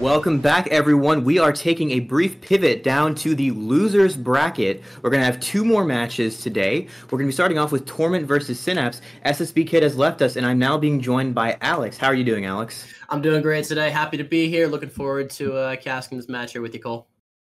Welcome back, everyone. We are taking a brief pivot down to the losers bracket. We're going to have two more matches today. We're going to be starting off with Torment versus Synapse. SSB Kid has left us, and I'm now being joined by Alex. How are you doing, Alex? I'm doing great today. Happy to be here. Looking forward to uh, casting this match here with you, Coal.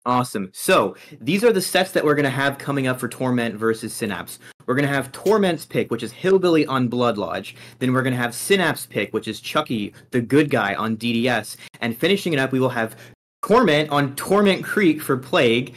Awesome. So these are the sets that we're going to have coming up for Torment versus Synapse. We're going to have Torment's pick, which is Hillbilly on Blood Lodge. Then we're going to have Synapse pick, which is Chucky, the good guy on DDS. And finishing it up, we will have Torment on Torment Creek for Plague.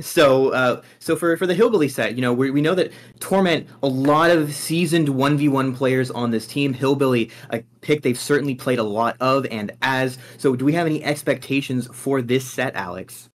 So, uh, so for for the hillbilly set, you know, we, we know that Torment, a lot of seasoned one v one players on this team. Hillbilly, a pick they've certainly played a lot of and as. So, do we have any expectations for this set, Alex?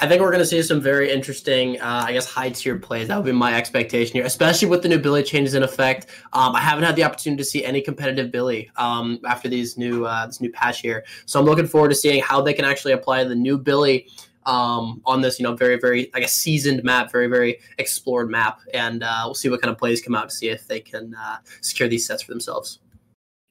I think we're going to see some very interesting, uh, I guess, high tier plays. That would be my expectation here, especially with the new Billy changes in effect. Um, I haven't had the opportunity to see any competitive Billy um, after these new uh, this new patch here, so I'm looking forward to seeing how they can actually apply the new Billy um, on this, you know, very, very, I guess, seasoned map, very, very explored map. And uh, we'll see what kind of plays come out to see if they can uh, secure these sets for themselves.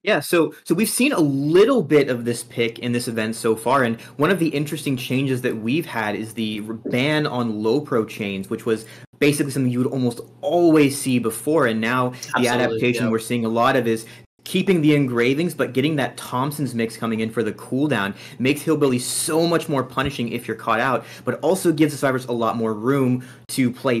Yeah, so so we've seen a little bit of this pick in this event so far, and one of the interesting changes that we've had is the ban on low pro chains, which was basically something you would almost always see before, and now Absolutely, the adaptation yeah. we're seeing a lot of is keeping the engravings, but getting that Thompson's mix coming in for the cooldown makes Hillbilly so much more punishing if you're caught out, but also gives the survivors a lot more room to play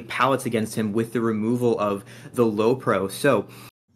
pallets against him with the removal of the low pro. So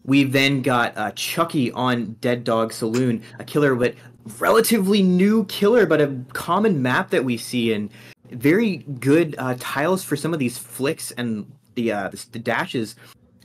we've then got uh, Chucky on Dead Dog Saloon, a killer but relatively new killer, but a common map that we see and very good uh, tiles for some of these flicks and the uh, the, the dashes.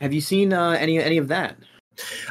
Have you seen uh, any any of that?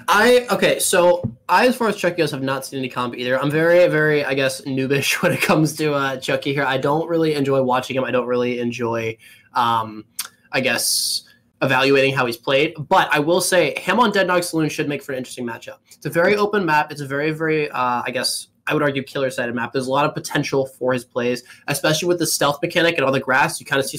I okay, so I, as far as Chucky goes, have not seen any comp either. I'm very, very, I guess, noobish when it comes to uh, Chucky here. I don't really enjoy watching him. I don't really enjoy, um, I guess, evaluating how he's played. But I will say, him on Dead Dog Saloon should make for an interesting matchup. It's a very open map. It's a very, very, uh, I guess, I would argue killer sided map. There's a lot of potential for his plays, especially with the stealth mechanic and all the grass. You kind of see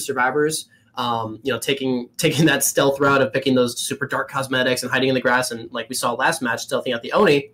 survivors um, you know, taking taking that stealth route of picking those super dark cosmetics and hiding in the grass, and like we saw last match, stealthing out the Oni.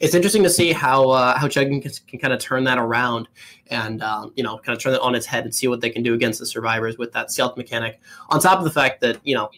It's interesting to see how uh, how Chug can, can kind of turn that around and um, you know kind of turn it on its head and see what they can do against the survivors with that stealth mechanic. On top of the fact that you know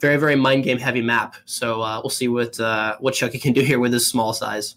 very very mind game heavy map, so uh, we'll see what uh, what Chucky can do here with his small size.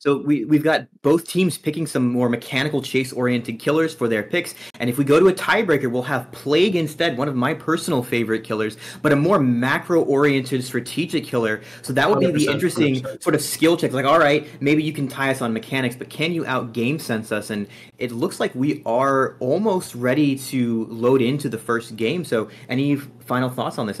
So we, we've got both teams picking some more mechanical chase oriented killers for their picks. And if we go to a tiebreaker, we'll have Plague instead, one of my personal favorite killers, but a more macro oriented strategic killer. So that would be the interesting 100%. sort of skill check. Like, all right, maybe you can tie us on mechanics, but can you out game sense us? And it looks like we are almost ready to load into the first game. So any final thoughts on this,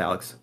Alex?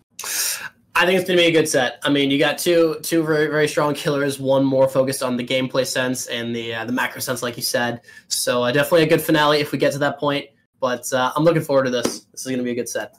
I think it's going to be a good set. I mean, you got two two very very strong killers. One more focused on the gameplay sense and the uh, the macro sense, like you said. So uh, definitely a good finale if we get to that point. But uh, I'm looking forward to this. This is going to be a good set.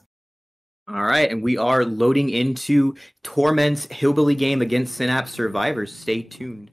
All right, and we are loading into Torment's Hillbilly game against Synapse Survivors. Stay tuned.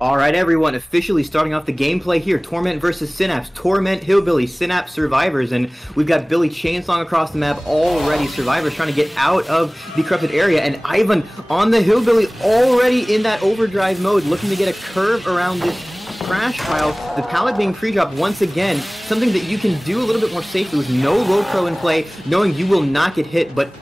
All right, everyone, officially starting off the gameplay here. Torment versus Synapse. Torment Hillbilly, Synapse Survivors. And we've got Billy Chainsong across the map already. Survivors trying to get out of the corrupted area. And Ivan on the Hillbilly already in that overdrive mode, looking to get a curve around this crash pile. The pallet being pre-dropped once again. Something that you can do a little bit more safely with no low pro in play, knowing you will not get hit, but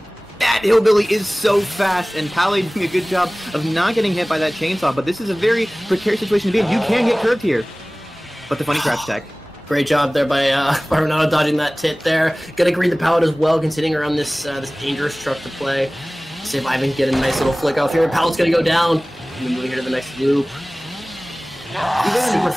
that hillbilly is so fast, and Pally doing a good job of not getting hit by that chainsaw. But this is a very precarious situation to be in. You can get curved here, but the funny crash tech. Great job there by uh, by Ronaldo dodging that tit there. Gonna green the pallet as well, continuing around this uh, this dangerous truck to play. See if Ivan get a nice little flick off here. Pallet's gonna go down. And then moving here to the next loop. Super.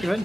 Good.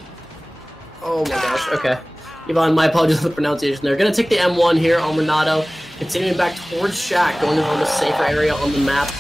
Oh my gosh. Okay. Yvonne, my apologies for the pronunciation there. Gonna take the M1 here on Renato. Continuing back towards Shack, going to a safer area on the map.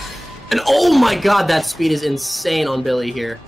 And oh my god, that speed is insane on Billy here.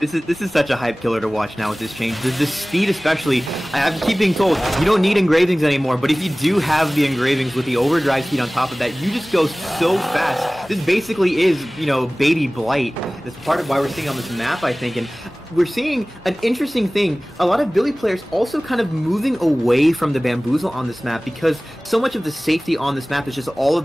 This is this is such a hype killer to watch now with this change. The, the speed especially, I, I keep being told, you don't need engravings anymore, but if you do have the engravings with the overdrive speed on top of that, you just go so fast. This basically is, you know, baby blight. That's part of why we're seeing on this map, I think, and we're seeing an interesting thing. A lot of Billy players also kind of moving away from the bamboozle on this map because so much of the safety on this map is just all of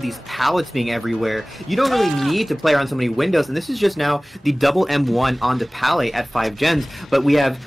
these pallets being everywhere. You don't really need to play around so many windows, and this is just now the double M1 on the pallet at 5 gens, but we have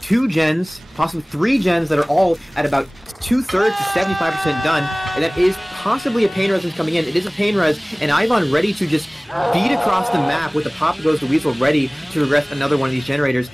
two gens, possibly three gens that are all at about two-thirds to 75% done, and that is possibly a pain res coming in. It is a pain res, and Ivan ready to just beat across the map with the Pop Goes the Weasel ready to regress another one of these generators.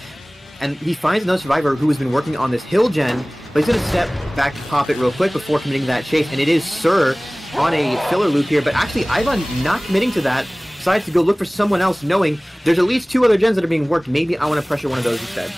And he finds another survivor who has been working on this hill gen, but he's going to step back to pop it real quick before committing that chase, and it is Sir on a filler loop here, but actually Ivan not committing to that, decides to go look for someone else knowing there's at least two other gens that are being worked. Maybe I want to pressure one of those instead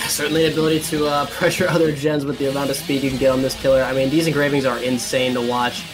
certainly an ability to uh, pressure other gens with the amount of speed you can get on this killer. I mean, these engravings are insane to watch.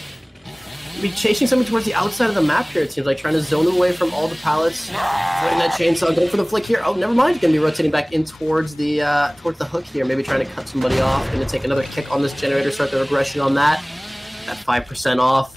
Be chasing someone towards the outside of the map here, it seems like, trying to zone away from all the pallets. Throwing that chainsaw, going for the flick here. Oh, never mind. Gonna be rotating back in towards the uh, towards the hook here. Maybe trying to cut somebody off. Gonna take another kick on this generator, start the regression on that. That 5% off.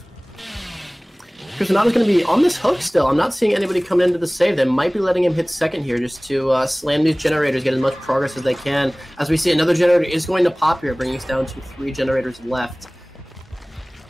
Prisonato's going to be on this hook still. I'm not seeing anybody come into the save. They might be letting him hit second here just to uh, slam these generators, get as much progress as they can. As we see, another generator is going to pop here, bringing us down to three generators left.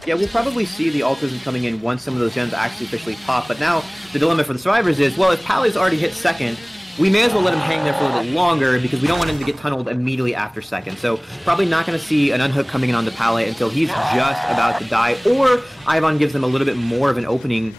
Yeah, we'll probably see the Altruism coming in once some of those gens actually officially pop. But now the dilemma for the survivors is, well, if Pally's already hit second, we may as well let him hang there for a little bit longer because we don't want him to get tunneled immediately after second. So probably not going to see an unhook coming in on the pallet until he's just about to die, or Ivan gives them a little bit more of an opening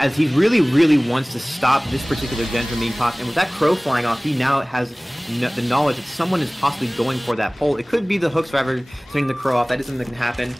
as he really, really wants to stop this particular gen from being popped. And with that crow flying off, he now has the knowledge that someone is possibly going for that pole. It could be the hook survivor turning the crow off. That is something that can happen.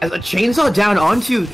As a chainsaw down onto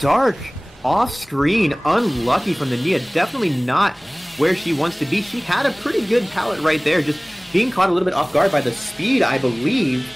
Dark off screen, unlucky from the Nia. Definitely not where she wants to be. She had a pretty good pallet right there, just being caught a little bit off guard by the speed, I believe.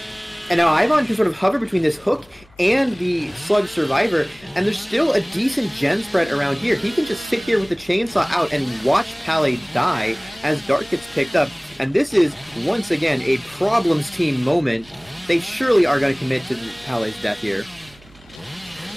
And now Ivan can sort of hover between this hook and the Slug Survivor, and there's still a decent gen spread around here. He can just sit here with the chainsaw out and watch Pally die as Dark gets picked up. And this is, once again, a Problems team moment. They surely are going to commit to Pally's death here.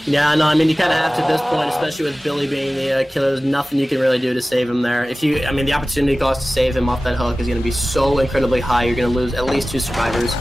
Yeah, no, I mean, you kind of have to at this point, especially with Billy being the uh, killer. There's nothing you can really do to save him there. If you, I mean, the opportunity cost to save him off that hook is going to be so incredibly high. You're going to lose at least two survivors.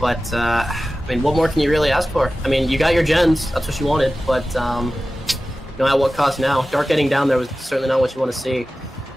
But, uh, I mean, what more can you really ask for? I mean, you got your gens. That's what you wanted. But, um, you know, at what cost now? Dark getting down there was certainly not what you want to see.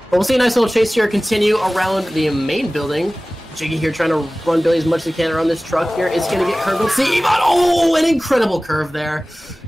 But we'll see a nice little chase here continue around the main building. Jiggy here trying to run Billy as much as he can around this truck here. It's going to get curved. Let's see, Ivan. Oh, an incredible curve there.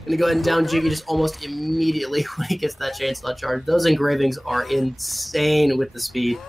Gonna go ahead and down Jiggy just almost immediately when he gets that chainsaw charge. Those engravings are insane with the speed.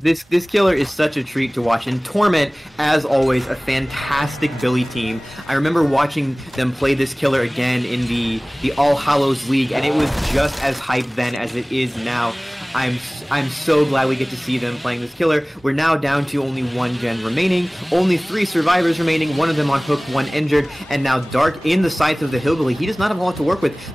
This this killer is such a treat to watch. And Torment, as always, a fantastic Billy team. I remember watching them play this killer again in the the All Hallows League, and it was just as hype then as it is now. I'm I'm so glad we get to see them playing this killer. We're now down to only one gen remaining, only three survivors remaining, one of them on hook, one injured, and now Dark in the sights of the Hillbilly. He does not have a lot to work with.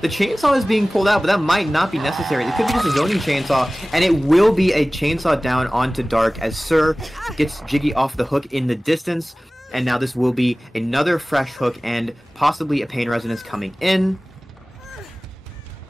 The chainsaw is being pulled out, but that might not be necessary. It could be just a zoning chainsaw, and it will be a chainsaw down onto Dark as Sir gets Jiggy off the hook in the distance. And now this will be another fresh hook and possibly a pain resonance coming in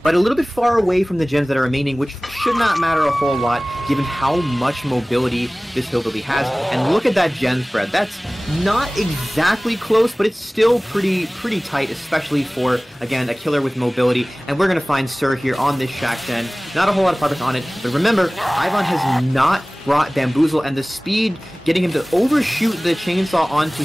but a little bit far away from the gens that are remaining, which should not matter a whole lot given how much mobility this hillbilly has. And look at that gen spread. That's not exactly close, but it's still pretty pretty tight, especially for, again, a killer with mobility. And we're going to find Sir here on this Shack Gen. Not a whole lot of progress on it, but remember, Ivan has not brought Bamboozle, and the speed getting him to overshoot the chainsaw onto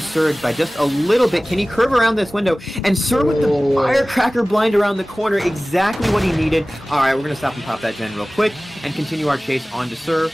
Surge by just a little bit. Can he curve around this window? And Sir with the oh. firecracker blind around the corner, exactly what he needed. All right, we're going to stop and pop that gen real quick and continue our chase onto Sir.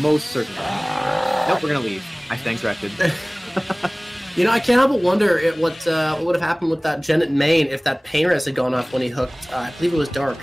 Most certainly. Nope, we're going to leave. I stand corrected. You know, I can't help but wonder what uh, what would have happened with that Janet Main if that pain res had gone off when he hooked. Uh, I believe it was dark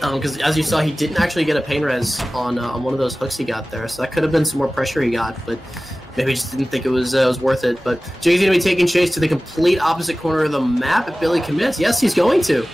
because um, as you saw, he didn't actually get a pain res on uh, on one of those hooks he got there, so that could have been some more pressure he got, but maybe just didn't think it was uh, was worth it. But Jay's gonna be taking Chase to the complete opposite corner of the map if Billy commits. Yes, he's going to.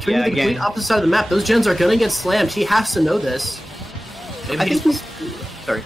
Turning yeah, to the again. complete opposite side of the map. Those gens are gonna get slammed. He has to know this. Maybe I think he's. Sorry.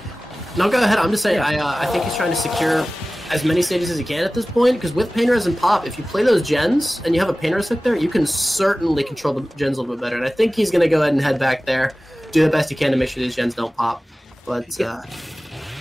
No, go ahead. I'm just saying. Yeah. I uh, I think he's trying to secure as many stages as you can at this point, because with Pain Res and Pop, if you play those gens and you have a Pain Res hook there, you can certainly control the gens a little bit better. And I think he's going to go ahead and head back there, do the best he can to make sure these gens don't pop. But uh,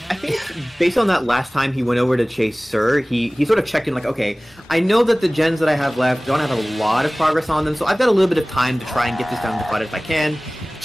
I think based on that last time he went over to chase Sir, he he sort of checked in like, okay, I know that the gens that I have left don't have a lot of progress on them, so I've got a little bit of time to try and get this down to FUT if I can.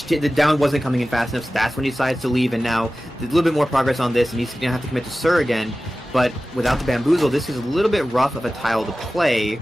The down wasn't coming in fast enough, so that's when he decides to leave, and now there's a little bit more progress on this, and he's gonna have to commit to Sir again. But without the bamboozle, this is a little bit rough of a tile to play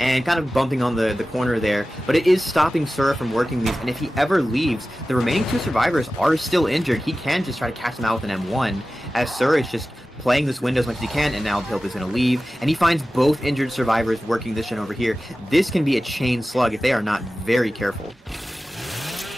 and kind of bumping on the, the corner there. But it is stopping Sura from working these, and if he ever leaves, the remaining two survivors are still injured. He can just try to catch them out with an M1, as Sura is just playing this window as much as he can, and now Hope is going to leave. And he finds both injured survivors working this gen over here. This can be a chain slug if they are not very careful.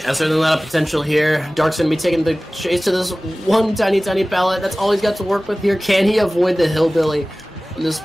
Yeah, certainly a lot of potential here. Dark's to be taking the chase to this one tiny, tiny pallet. That's all he's got to work with here. Can he avoid the Hillbilly on this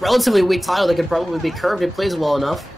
relatively weak tile that could probably be curved? It plays well enough.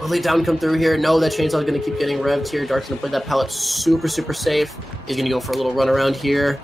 Will he down come through here? No, that chainsaw's to keep getting revved here. Dark's to play that pallet super, super safe. He's to go for a little run around here.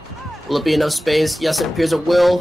Will it be enough space? Yes, it appears it will.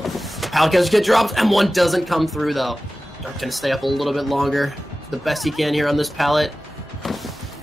Pallet catches get dropped. M1 doesn't come through, though. Dark's to stay up a little bit longer. The best he can here on this pallet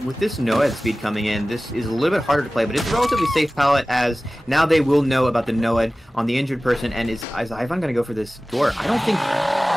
with this NOED speed coming in, this is a little bit harder to play, but it's a relatively safe pallet as now they will know about the NOED on the injured person, and is, is Ivan going to go for this door? I don't think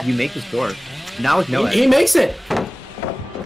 you make this door. Now with NOED. He, he makes it!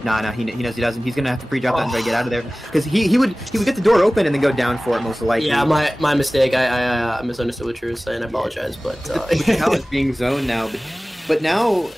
Nah, nah, he, he knows he doesn't. He's gonna have to pre-drop that and try to get out of there because he, he would he would get the door open and then go down for it most likely. Yeah, my my mistake. I I, uh, misunderstood what you were saying. I apologize, but uh... the being zoned now. But, but now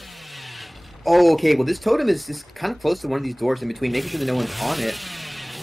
Oh, okay. Well, this totem is, is kind of close to one of these doors in between, making sure that no one's on it,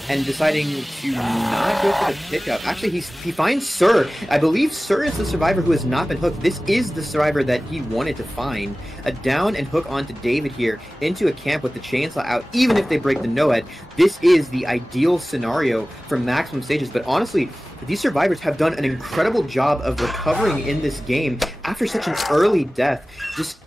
and deciding to not go for the pickup. Actually, he's, he finds Sir. I believe Sir is the survivor who has not been hooked. This is the survivor that he wanted to find. A down and hook onto David here into a camp with the chainsaw out, even if they break the Noed. This is the ideal scenario for maximum stages. But honestly, these survivors have done an incredible job of recovering in this game after such an early death. Just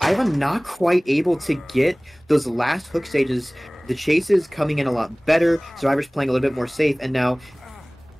I'm not quite able to get those last hook stages. The chases coming in a lot better. Survivor's playing a little bit more safe, and now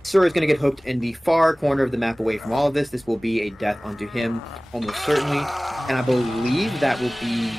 Sir is going to get hooked in the far corner of the map away from all of this. This will be a death onto him, almost certainly. And I believe that will be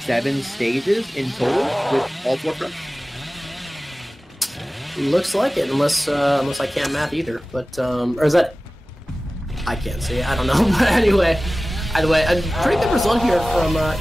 seven stages in total with all four Rush. Looks like it, unless uh, unless I can't math either. But um, or is that? I can't see. I don't know. But anyway, Either way, a pretty good result here from uh,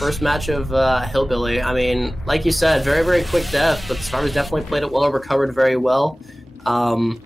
first match of uh, Hillbilly. I mean, like you said, very, very quick death, but the Survivors definitely played it well, recovered very well. Um,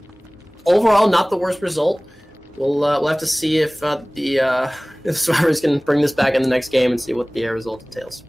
overall, not the worst result. We'll, uh, we'll have to see if uh, the uh, if Survivors can bring this back in the next game and see what the air result entails.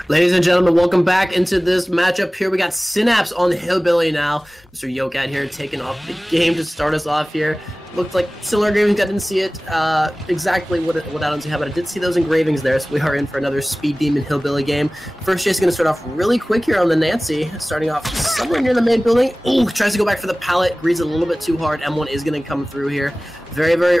Ladies and gentlemen, welcome back into this matchup here. We got Synapse on Hillbilly now. Mr. Yokat here taking off the game to start us off here. Looked like similar engravings. I didn't see it uh, exactly what, what I don't see but I did see those engravings there. So we are in for another Speed Demon Hillbilly game. First chase is going to start off really quick here on the Nancy, starting off somewhere near the main building. Oh, tries to go back for the pallet, greases a little bit too hard. M1 is going to come through here. Very, very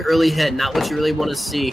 early hit, not what you really want to see.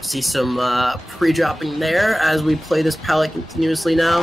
See some uh, pre-dropping there as we play this pallet continuously now.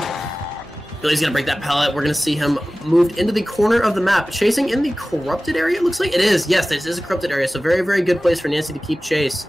Billy's gonna break that pallet. We're gonna see him moved into the corner of the map. Chasing in the corrupted area, it looks like? It is, yes, this is a corrupted area. So very, very good place for Nancy to keep chase.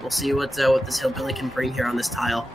We'll see what uh, what this hillbilly can bring here on this tile.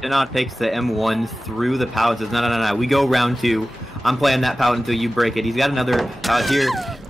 Shinnah takes the M1 through the pallet. Says, no, no, no, no. We go round two. I'm playing that pallet until you break it. He's got another pallet here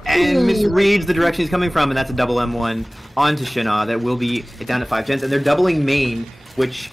and misreads the direction he's coming from, and that's a double M1 onto Shinnah that will be down to five gens, and they're doubling main, which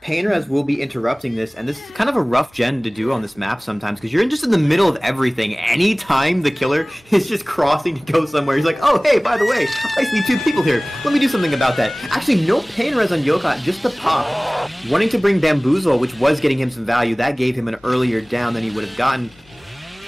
Pain Res will be interrupting this, and this is kind of a rough gen to do on this map sometimes, because you're just in the middle of everything. Anytime the killer is just crossing to go somewhere, he's like, oh, hey, by the way, I see two people here. Let me do something about that. Actually, no Pain Res on Yokat, just the pop. Wanting to bring Bamboozle, which was getting him some value, that gave him an earlier down than he would have gotten.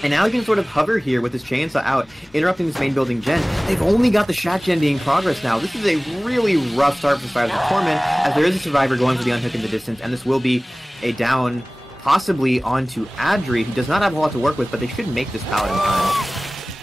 And now he can sort of hover here with his chainsaw out, interrupting this main building gen. They've only got the Shack gen being progress now. This is a really rough start for Survivors of Torment, as there is a survivor going for the unhook in the distance, and this will be a down possibly onto Adri, who does not have a lot to work with, but they should make this pallet in time.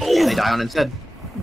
Oh, and they die on instead.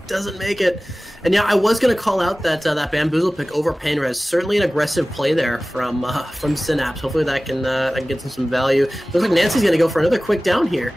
Doesn't make it. And yeah, I was going to call out that uh, that bamboozle pick over Pain Res. Certainly an aggressive play there from uh, from Synapse. Hopefully that can uh, that can get some value. Looks like Nancy's going to go for another quick down here.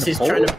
He's trying to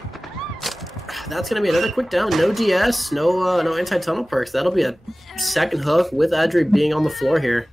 that's gonna be another quick down. No DS, no uh, no anti-tunnel perks. That'll be a second hook with Adri being on the floor here.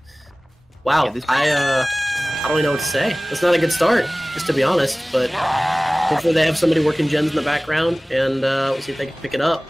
Wow, Yeah, this- I uh, I don't even know what to say. It's not a good start, just to be honest. But hopefully they have somebody working gens in the background, and uh, we'll see if they can pick it up.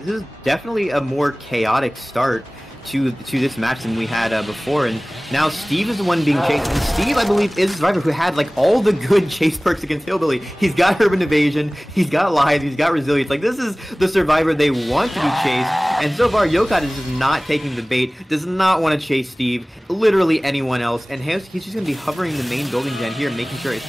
this is definitely a more chaotic start to to this match than we had uh, before. And now Steve is the one being chased. And Steve, I believe, is the survivor who had like all the good chase perks against Hillbilly. He's got urban evasion, he's got lithe, he's got resilience. Like this is the survivor they want to be chased. And so far, Yokat is just not taking the bait. Does not want to chase Steve. Literally anyone else. And he's, he's just going to be hovering the main building gen here, making sure it's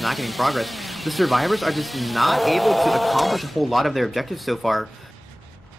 not getting progress. The survivors are just not able to accomplish a whole lot of their objectives so far.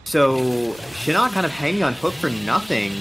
So Shinnok kind of hanging on hook for nothing.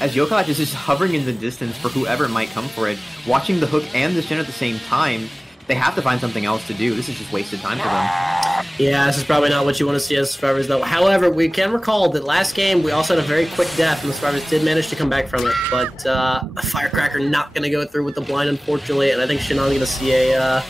As Yokat is just hovering in the distance for whoever might come for it, watching the hook and the Shin at the same time, they have to find something else to do. This is just wasted time for them. Yeah, this is probably not what you want to see as survivors, though. However, we can recall that last game we also had a very quick death, and the survivors did manage to come back from it. But uh, Firecracker not going to go through with the blind, unfortunately, and I think Shannon going to see a uh,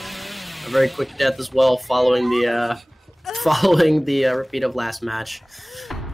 a very quick death as well, following the uh, following the uh, repeat of last match.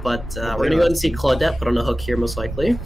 But uh, we're going to go ahead and see Claudette put on a hook here, most likely.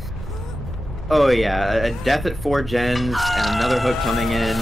Oh yeah, a death at four gens and another hook coming in,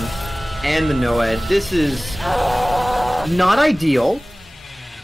and the Noed. This is not ideal.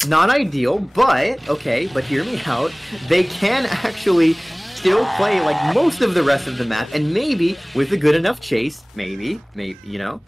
Not ideal, but okay, but hear me out. They can actually still play like most of the rest of the map, and maybe with a good enough chase, maybe, maybe you know.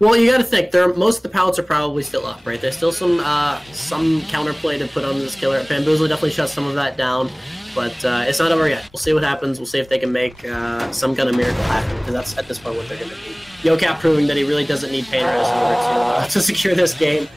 Well, you got to think. There, most of the pallets are probably still up, right? There's still some uh, some counterplay to put on this killer. Bamboozle definitely shuts some of that down, but uh, it's not over yet. We'll see what happens. We'll see if they can make uh, some kind of miracle happen, because that's at this point what they're going to need. Yokat proving that he really doesn't need pain res in order to uh, to secure this game,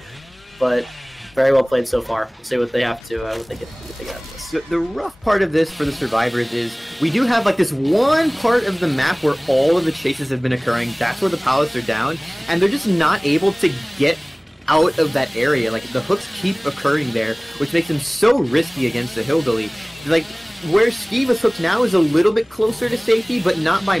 but very well played so far. We'll see what they have to uh, what they get what they get The, the rough part of this for the survivors is we do have like this one part of the map where all of the chases have been occurring. That's where the pallets are down, and they're just not able to get out of that area. Like the hooks keep occurring there, which makes them so risky against the hillbilly. Like where Steve is hooked now is a little bit closer to safety, but not by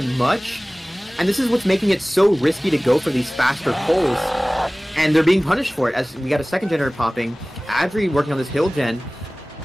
much. And this is what's making it so risky to go for these faster pulls. And they're being punished for it as we got a second generator popping. Adri working on this hill gen.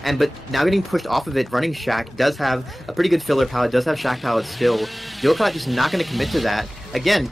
And but now getting pushed off of it, running Shack does have a pretty good filler palette, does have Shack palette still. Yokat just not going to commit to that. Again,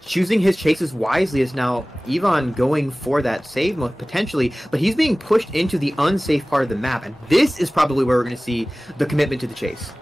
choosing his chases wisely is now Ivan going for that save potentially, but he's being pushed into the unsafe part of the map, and this is probably where we're going to see the commitment to the chase.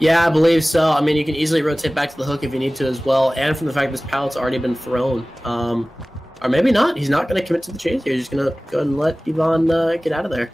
Yeah, I believe so. I mean, you can easily rotate back to the hook if you need to as well, and from the fact this pallet's already been thrown. Um, or maybe not. He's not going to commit to the chase here. He's just going to go ahead and let Yvonne uh, get out of there.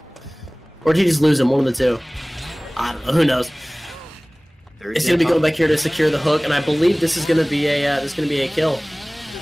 Or did he just lose him? One of the two. I don't know. Who knows? It's going to be going back here to secure the hook, and I believe this is going to be a uh, this is going to be a kill.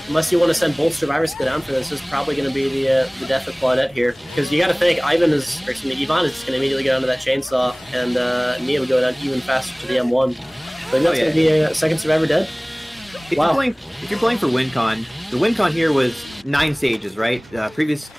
Unless you want to send both survivors to go down for this, this is probably going to be the uh, the death of Claudette here. Because you got to think, Ivan is, or excuse me, Ivan is just going to immediately go down to that chainsaw, and uh, Nia would go down even faster to the M1. So that's Oh, yeah. going to be a uh, second survivor dead. If Wow. you're playing, if you're playing for WinCon, the WinCon here was nine stages, right? Uh, previous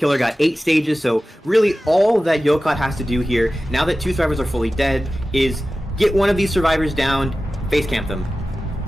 killer got eight stages, so really all that Yokat has to do here, now that two survivors are fully dead, is get one of these survivors down, face camp them.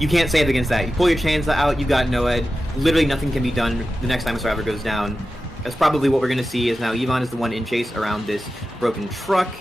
You can't save against that. You pull your chains out, you got Noed. Literally nothing can be done the next time a survivor goes down. That's probably what we're gonna see. Is now Yvonne is the one in chase around this broken truck.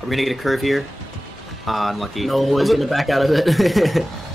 Are we gonna get a curve here? Ah, unlucky. No is going to back out of it.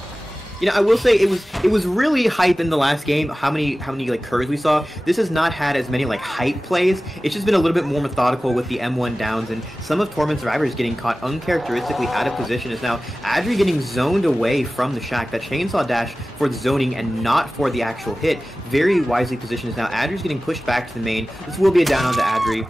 You know, I will say it was it was really hype in the last game. How many how many like curves we saw. This has not had as many like hype plays. It's just been a little bit more methodical with the M1 downs and some of Torment survivors getting caught uncharacteristically out of position. Is now Adri getting zoned away from the shack. That chainsaw dash for the zoning and not for the actual hit. Very wisely positioned. Is now Adri's getting pushed back to the main. This will be a down on the Adri.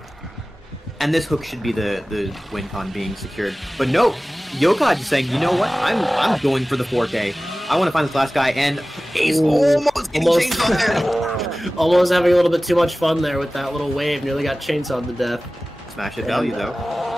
And this hook should be the the win con being secured. But no, Yokai just saying, you know what? I'm I'm going for the 4K. I want to find this last guy, and he's almost getting almost. chainsaw there. Almost having a little bit too much fun there with that little wave. Nearly got chainsawed to death. Smash Hit value though.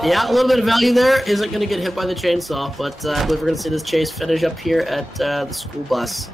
Yeah, a little bit of value there. Isn't going to get hit by the chainsaw, but uh, I believe we're going to see this chase finish up here at uh, the school bus.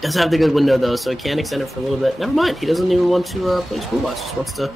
Does have the good window though, so he can extend it for a little bit. Never mind, he doesn't even want to uh, play school bus. Just wants to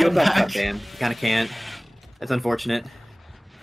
head Yokai's back. bam. Kind of can't. That's unfortunate.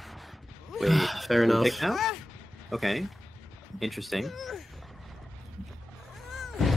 Wait, Fair enough. pick now? Okay, interesting.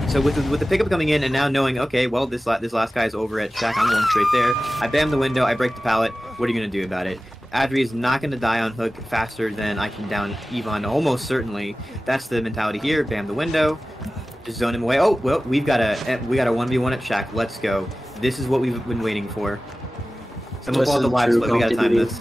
So with the, with the pickup coming in and now knowing, okay, well, this la this last guy is over at Shack, I'm going straight there. I bam the window, I break the pallet. What are you going to do about it? Adri is not going to die on hook faster than I can down Yvonne, almost certainly. That's the mentality here. Bam the window. Just zone him away. Oh, well, we've got a eh, we got a 1v1 at Shack. Let's go. This is what we've been waiting for. Someone pull out the live split. We gotta time this.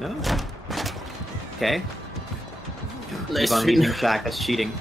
No. Okay. Nice Yvonne stream. using Shack. That's cheating.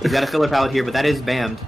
He's got a filler pallet here, but that is bammed.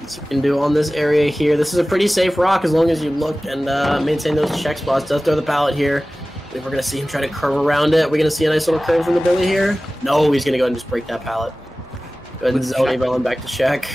What you can do on this area here. This is a pretty safe rock as long as you look and uh, maintain those check spots. Does throw the pallet here. I think we're gonna see him try to curve around it. We're gonna see a nice little curve from the Billy here. No, he's gonna go and just break that pallet. Go ahead and zone back to Shack.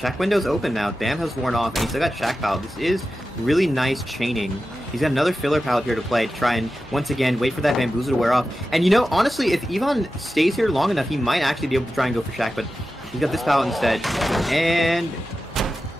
Shack window's open now. Bam has worn off, and he's still got Shack pallet. This is really nice chaining. He's got another filler pallet here to play to try and once again wait for that bamboozle to wear off. And you know, honestly, if Yvonne stays here long enough, he might actually be able to try and go for Shack, but he's got this pallet instead. And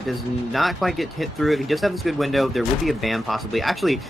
does not quite get hit through it. He does have this good window. There will be a bam possibly. Actually,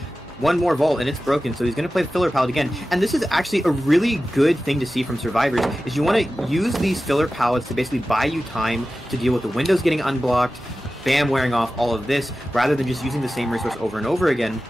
one more vault and it's broken, so he's going to play filler pallet again. And this is actually a really good thing to see from survivors, is you want to use these filler pallets to basically buy you time to deal with the windows getting unblocked, bam wearing off all of this, rather than just using the same resource over and over again.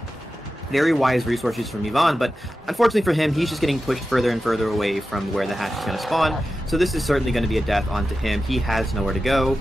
Very wise resources from Yvonne, but unfortunately for him, he's just getting pushed further and further away from where the hatch is going to spawn. So this is certainly going to be a death onto him. He has nowhere to go.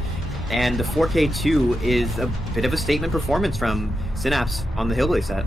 And the 4K2 is a bit of a statement performance from Synapse on the Hillbilly set.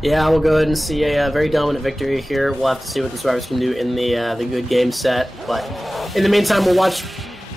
Yeah, we'll go ahead and see a, uh very dominant victory here. We'll have to see what the survivors can do in the uh, the good game set. But in the meantime, we'll watch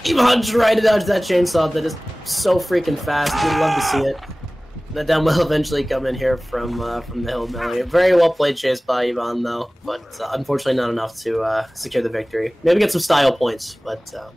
Yvonne try to dodge that chainsaw that is so freaking fast. We'd love to see it. The down will eventually come in here from uh, from the hillbilly. Very well played chase by Yvonne though, but uh, unfortunately not enough to uh, secure the victory. Maybe get some style points, but um,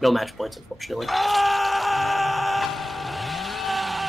no match points unfortunately.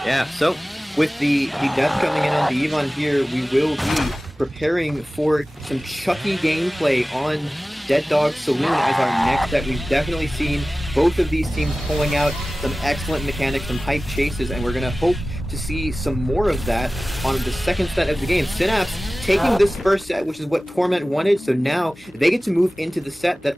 Yeah, so with the, the death coming in on the Yvonne here, we will be preparing for some Chucky gameplay on Dead Dog Saloon as our next set. We've definitely seen both of these teams pulling out some excellent mechanics, some hype chases, and we're going to hope to see some more of that on the second set of the game. Synapse taking this first set, which is what Torment wanted, so now they get to move into the set that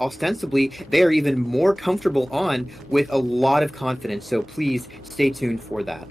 ostensibly they are even more comfortable on with a lot of confidence. So please stay tuned for that.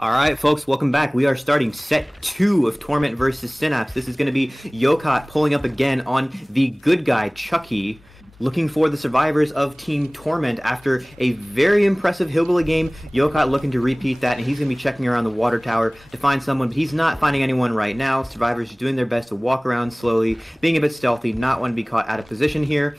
All right, folks, welcome back. We are starting set two of Torment versus Synapse. This is going to be Yokot pulling up again on the good guy, Chucky, looking for the survivors of Team Torment after a very impressive Hillbilly game. Yokot looking to repeat that, and he's going to be checking around the water tower to find someone, but he's not finding anyone right now. Survivors are doing their best to walk around slowly, being a bit stealthy, not want to be caught out of position here.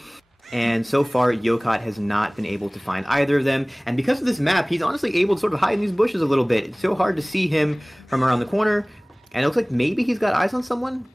And so far, Yokot has not been able to find either of them. And because of this map, he's honestly able to sort of hide in these bushes a little bit. It's so hard to see him from around the corner. And it looks like maybe he's got eyes on someone.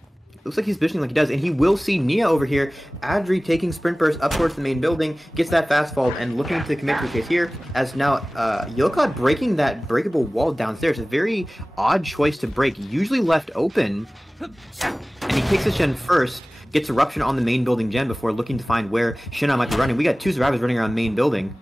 Looks like he's visioning like he does. And he will see Nia over here. Adri taking sprint burst up towards the main building. Gets that fast fall and looking to commit to case here. As now, uh, Yokot breaking that breakable wall downstairs. A very odd choice to break. Usually left open. And he takes his gen first gets eruption on the main building gen before looking to find where Shinnok might be running. We got two survivors running around main building.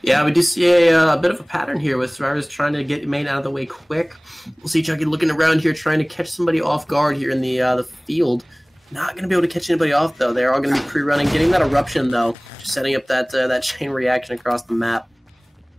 Yeah, we do see a, uh, a bit of a pattern here with survivors trying to get main out of the way quick. We'll see Chucky looking around here, trying to catch somebody off guard here in the uh, the field. Not going to be able to catch anybody off though. They're all going to be pre-running, getting that eruption though, just setting up that uh, that chain reaction across the map.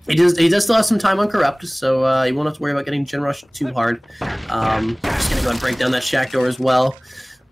He does he does still have some time on corrupt, so uh, you won't have to worry about getting gen rush too hard. Um, just going to go and break down that shack door as well.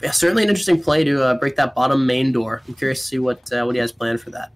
Yeah, certainly an interesting play to uh, break that bottom main door. I'm curious to see what uh, what he has planned for that.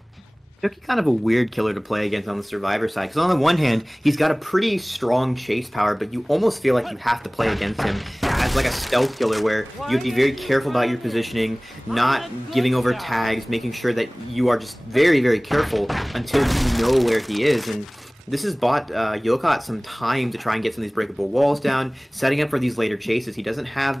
Chucky kind of a weird killer to play against on the survivor side because on the one hand he's got a pretty strong chase power, but you almost feel like you have to play against him as like a stealth killer where you have to be very careful about your positioning, not giving over tags, making sure that you are just very very careful until you know where he is and. This has bought uh, Yokot some time to try and get some of these breakable walls down, setting up for these later chases. He doesn't have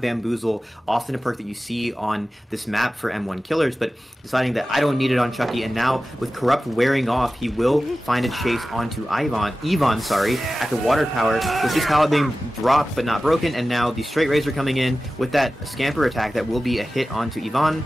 Bamboozle, often a perk that you see on this map for M1 killers, but deciding that I don't need it on Chucky, and now with Corrupt wearing off, he will find a chase onto Ivan, Ivan, sorry, at the water tower, with this pallet being dropped but not broken, and now the Straight Razor coming in with that Scamper attack that will be a hit onto Ivan.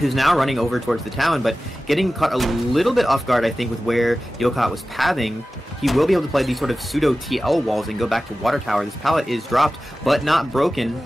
Who's now running over towards the town, but getting caught a little bit off guard, I think, with where Yokat was pathing. He will be able to play these sort of pseudo TL walls and go back to Water Tower. This pallet is dropped, but not broken.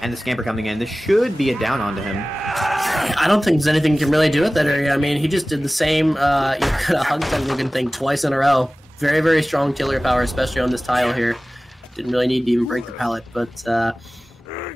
And the Scamper coming in. This should be a down onto him. I don't think there's anything you can really do with that area. I mean, he just did the same uh, kind of hug tag looking thing twice in a row. Very, very strong killer power, especially on this tile here. Didn't really need to even break the pallet, but uh,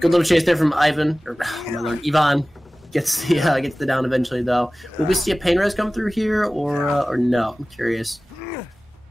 good little chase there from Ivan, or oh my lord, Ivan gets the uh, gets the down eventually though. Will we see a pain res come through here or uh, or no? I'm curious.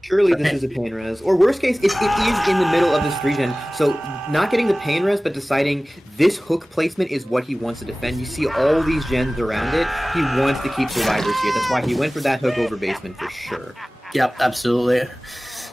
Surely this is a pain res. Or worst case, it, it is in the middle of this regen. So not getting the pain res, but deciding this hook placement is what he wants to defend. You see all these gens around it. He wants to keep survivors here. That's why he went for that hook over basement for sure. Yep, absolutely.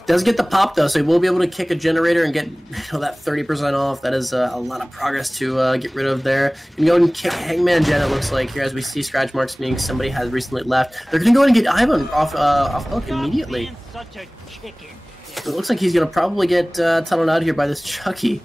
Does get the pop though, so he will be able to kick a generator and get you know, that 30% off. That is uh, a lot of progress to uh, get rid of there. Can go and kick Hangman Gen, it looks like, here as we see scratch marks being somebody has recently left. They're going to go and get Ivan off, uh, off hook immediately. It looks like he's going to probably get uh, tunneled out here by this Chucky.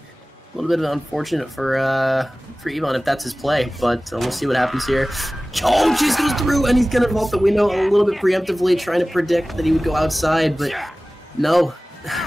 A little bit unfortunate for uh, for Ivan if that's his play, but uh, we'll see what happens here. Oh, Chase goes through, and he's going to vault the window a little bit preemptively, trying to predict that he would go outside, but no,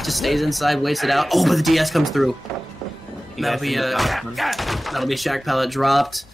just stays inside, waits it out. Oh, but the DS comes through. Uh, that'll be a that'll be Shack Pallet dropped.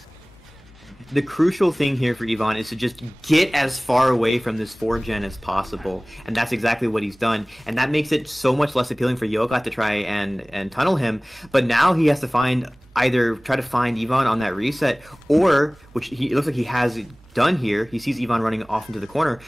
The crucial thing here for Ivan is to just get as far away from this 4 gen as possible, and that's exactly what he's done. And that makes it so much less appealing for Yokat to try and and tunnel him. But now he has to find either try to find Ivan on that reset, or which he it looks like he has done here. He sees Ivan running off into the corner,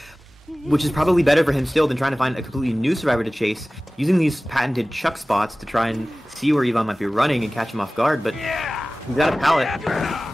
which is probably better for him still than trying to find a completely new survivor to chase, using these patented chuck spots to try and see where Ivan might be running and catch him off guard, but he's got a pallet,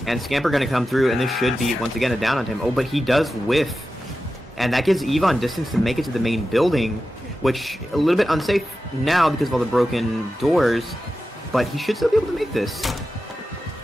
and Scamper gonna come through, and this should be, once again, a down on him. Oh, but he does whiff, and that gives Ivan distance to make it to the main building, which a little bit unsafe now because of all the broken doors, but he should still be able to make this.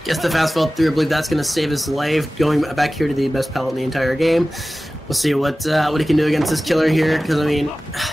Gets the fast fall through. I believe that's going to save his life. Going back here to the best pallet in the entire game. We'll see what uh, what he can do against this killer here. Because, I mean,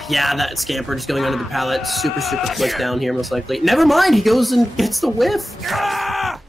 yeah, that scamper just going under the pallet. Super, super quick down here, most likely. Never mind. He goes and gets the whiff.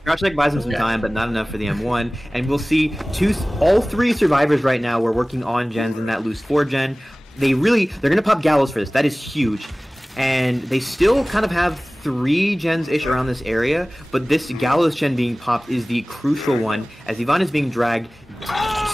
Crouchneck buys him some time, but not enough for the M1. And we'll see two, all three survivors right now. We're working on gens in that loose 4 gen. They really, they're going to pop Gallows for this. That is huge. And they still kind of have three gens-ish around this area, but this Gallows gen being popped is the crucial one, as Ivan is being dragged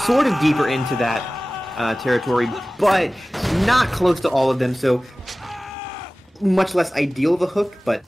sort of deeper into that uh, territory, but not close to all of them, so much less ideal of a hook, but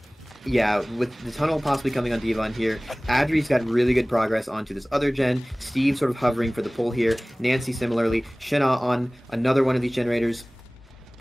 yeah, with the tunnel possibly coming on Devon here, Adri's got really good progress onto this other gen, Steve sort of hovering for the pull here, Nancy similarly, Shina on another one of these generators,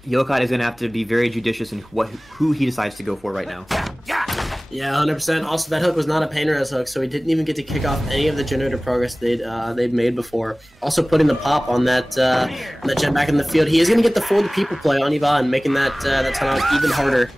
Yokai is going to have to be very judicious in what who he decides to go for right now. Yeah, 100%. Also, that hook was not a pain res hook, so he didn't even get to kick off any of the generator progress they'd uh, they'd made before. Also, putting the pop on that uh, that jet back in the field. He is going to get the full people play on Ivan, making that uh, that tunnel even harder.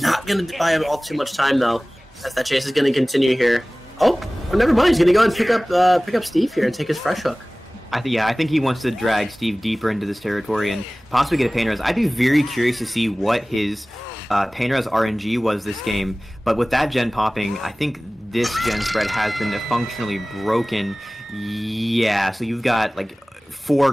Not going to buy him all too much time though, as that chase is going to continue here. Oh, oh, never mind. He's going to go and pick up uh, pick up Steve here and take his fresh hook. I th- yeah, I think he wants to drag Steve deeper into this territory and possibly get a pain res. I'd be very curious to see what his uh, pain res RNG was this game. But with that gen popping, I think this gen spread has been functionally broken. Yeah, so you've got like four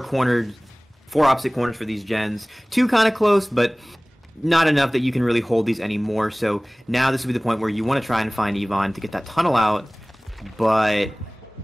cornered, four opposite corners for these gens. Two kind of close, but not enough that you can really hold these anymore. So now this would be the point where you want to try and find Ivan to get that tunnel out, but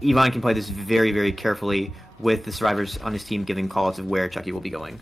Ivan can play this very, very carefully with the survivors on his team giving calls of where Chucky will be going.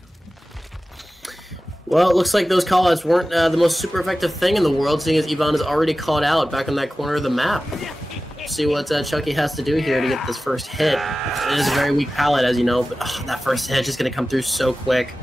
Well, it looks like those callouts weren't uh, the most super effective thing in the world, seeing as Ivan is already called out back on that corner of the map. See what uh, Chucky has to do here to get this first hit. It is a very weak pallet, as you know, but oh, that first hit is just going to come through so quick.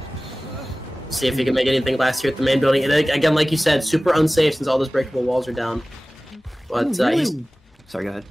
See if he can make anything last here at the main building. And again, like you said, super unsafe since all those breakable walls are down. But uh, he's... Sorry, go ahead.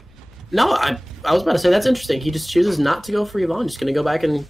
No, I, I was about to say that's interesting. He just chooses not to go for Yvonne. Just going to go back and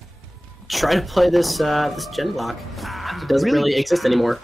try to play this uh, this gen block. It doesn't really, really exist anymore.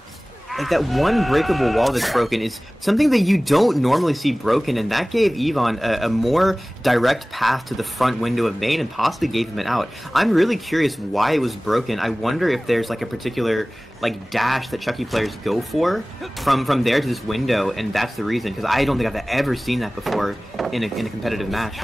Like that one breakable wall that's broken is something that you don't normally see broken, and that gave Ivan a, a, more direct path to the front window of main and possibly gave him an out. I'm really curious why it was broken. I wonder if there's like a particular like dash that Chucky players go for from from there to this window, and that's the reason. Because I don't think I've ever seen that before in a in a competitive match.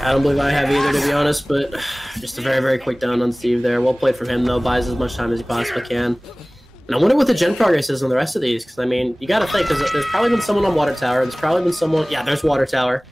I don't believe I have either, to be honest, but just a very, very quick down on Steve there. Well played from him, though. Buys as much time as he possibly can. And I wonder what the gen progress is on the rest of these, because, I mean, you got to think, because there's probably been someone on Water Tower. There's probably been someone... Yeah, there's Water Tower.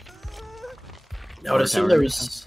I would assume there was...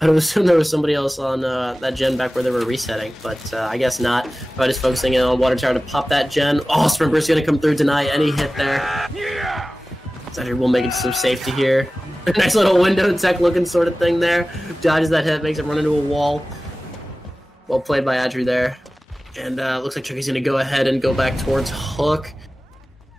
I would assume there was somebody else on uh, that gen back where they were resetting, but uh, I guess not. Probably just focusing in on Water Tower to pop that gen. Oh, Sprinter's going to come through, deny any hit there. Cedric will make it some safety here. nice little window tech looking sort of thing there. Dodges that hit, makes him run into a wall. Well played by Adri there. And uh, looks like Chucky's going to go ahead and go back towards Hook.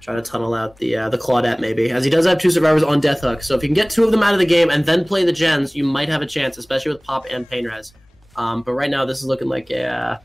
Try to tunnel out the uh, the Claudette maybe, as he does have two survivors on Death Hook. So if you can get two of them out of the game and then play the gens, you might have a chance, especially with Pop and Pain Res. Um, but right now, this is looking like a uh,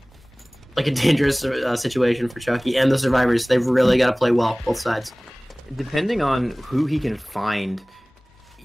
like a dangerous uh, situation for Chucky and the survivors. They've really got to play well, both sides. Depending on who he can find,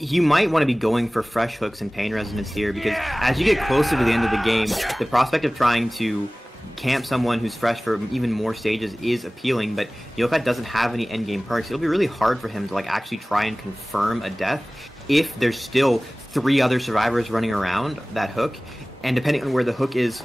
you might want to be going for fresh hooks and pain resonance here because as you get closer to the end of the game, the prospect of trying to camp someone who's fresh for even more stages is appealing, but Yokat doesn't have any endgame perks. It'll be really hard for him to like actually try and confirm a death if there's still three other survivors running around that hook, and depending on where the hook is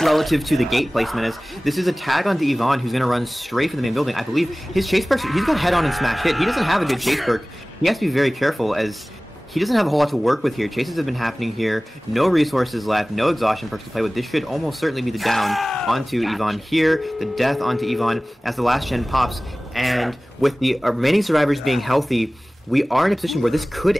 relative to the gate placement is this is a tag onto Yvonne who's going to run straight for the main building. I believe his chase perks, he's got head on and smash hit. He doesn't have a good chase perk. He has to be very careful as he doesn't have a whole lot to work with here. Chases have been happening here. No resources left. No exhaustion perks to play with. This should almost certainly be the down onto Yvonne here. The death onto Yvonne as the last gen pops. And with the remaining survivors being healthy, we are in a position where this could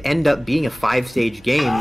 end up being a five-stage game.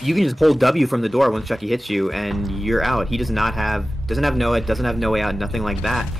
You can just hold W from the door once Chucky hits you, and you're out. He does not have, doesn't have NOED, doesn't have no way out, nothing like that.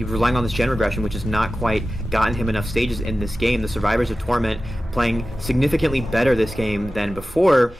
He's relying on this gen regression, which has not quite gotten him enough stages in this game. The Survivors of Torment playing significantly better this game than before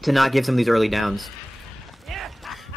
to not give some of these early downs.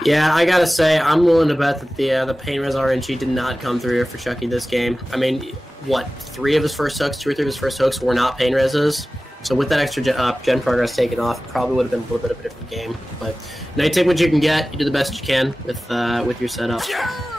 Yeah, I gotta say, I'm willing to bet that the uh, the Pain Res RNG did not come through here for Chucky this game. I mean, what, three of his first hooks, two or three of his first hooks were not Pain Reses. So with that extra gen, uh, gen progress taken off, probably would have been a little bit of a different game. But now you take what you can get, you do the best you can with uh, with your setup.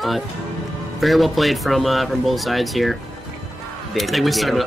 But very well played from uh, from both sides here. I think we started.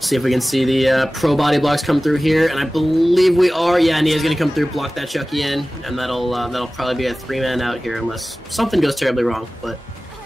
See if we can see the uh, pro body blocks come through here, and I believe we are. Yeah, Nia's gonna come through, block that Chucky in, and that'll uh, that'll probably be a three man out here unless something goes terribly wrong. But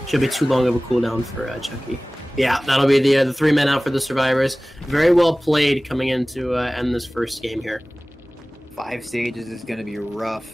should be too long of a cooldown for uh, Chucky. Yeah, that'll be the uh, the three men out for the survivors. Very well played coming into uh, end this first game here. Five stages is gonna be rough.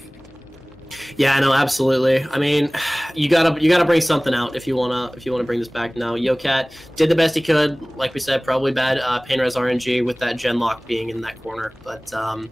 Yeah, I know, absolutely. I mean, you gotta you gotta bring something out if you wanna if you wanna bring this back now. Yokat did the best he could. Like we said, probably bad uh, pain res RNG with that gen lock being in that corner. But um,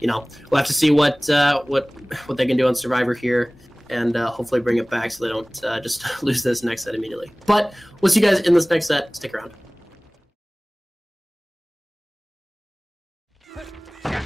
you know, we'll have to see what uh, what what they can do on Survivor here, and uh, hopefully bring it back so they don't uh, just lose this next set immediately. But we'll see you guys in this next set. Stick around.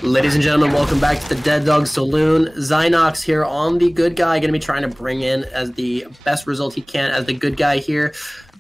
Ladies and gentlemen, welcome back to the Dead Dog Saloon. Zynox here on the good guy, going to be trying to bring in as the best result he can as the good guy here.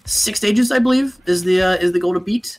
Six stages, I believe, is the uh, is the goal to beat.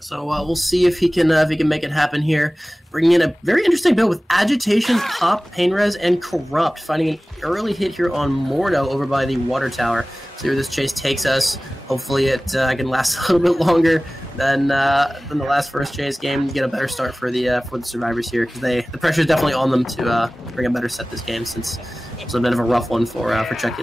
So uh, we'll see if he can uh, if he can make it happen here. Bringing in a very interesting build with agitation, pop, pain res, and corrupt. Finding an early hit here on Mordo over by the water tower. See where this chase takes us. Hopefully it uh, can last a little bit longer than uh, than the last first chase game. Get a better start for the uh, for the survivors here because they the pressure is definitely on them to uh, bring a better set this game since it was a bit of a rough one for uh, for Chucky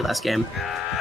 last game.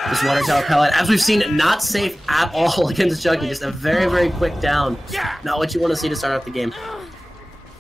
This water tower pellet, as we've seen, not safe at all against Chucky. Just a very very quick down. Not what you want to see to start off the game.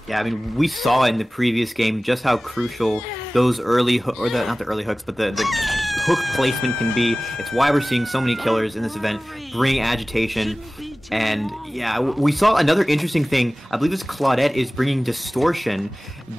Yeah, I mean, we saw in the previous game just how crucial those early, or the, not the early hooks, but the, the hook placement can be. It's why we're seeing so many killers in this event bring agitation. And yeah, we saw another interesting thing. I believe it's Claudette is bringing distortion.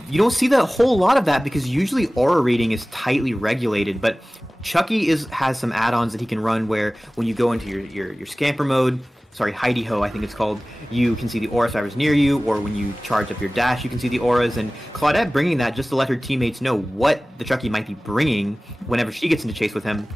You don't see that whole lot of that because usually aura reading is tightly regulated, but Chucky is has some add-ons that he can run where when you go into your, your, your scamper mode, sorry, Hidey-Ho, I think it's called, you can see the aura survivors near you, or when you charge up your dash, you can see the auras, and Claudette bringing that just to let her teammates know what the Chucky might be bringing whenever she gets into chase with him.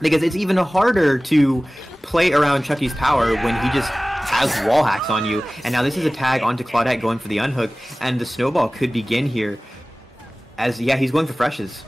Because it's even harder to play around Chucky's power when he just has wall hacks on you. And now this is a tag onto Claudette going for the unhook, and the snowball could begin here. As, yeah, he's going for freshes.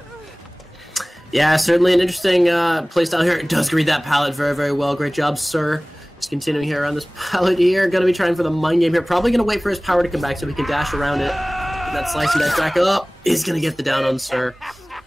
Yeah, certainly an interesting uh, playstyle here. It does read that palette very, very well. Great job, sir. Just continuing here around this pallet here. Gonna be trying for the mind game here. Probably gonna wait for his power to come back so we can dash around it. Get that slicing dash back up. He's gonna get the down on Sir.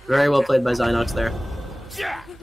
Very well played by Zynox there.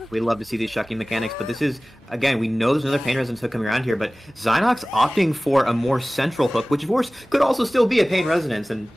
We love to see these shucking mechanics, but this is, again, we know there's another pain resonance hook coming around here, but Zynox opting for a more central hook, which of course could also still be a pain resonance, and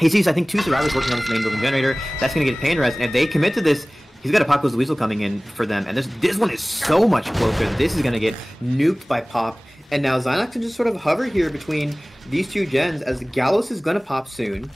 he sees, I think, two survivors working on this main building generator. That's going to get pain res, and if they commit to this, he's got a Pop Goes the Weasel coming in for them, and this this one is so much closer. This is going to get nuked by Pop, and now Zynox can just sort of hover here between these two gens, as Gallos is going to pop soon.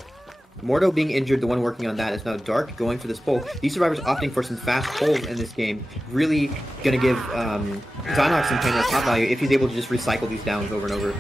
Mordo being injured, the one working on that is now Dark going for this pull. These survivors opting for some fast pulls in this game. Really gonna give um, Zynox some pain top value if he's able to just recycle these downs over and over.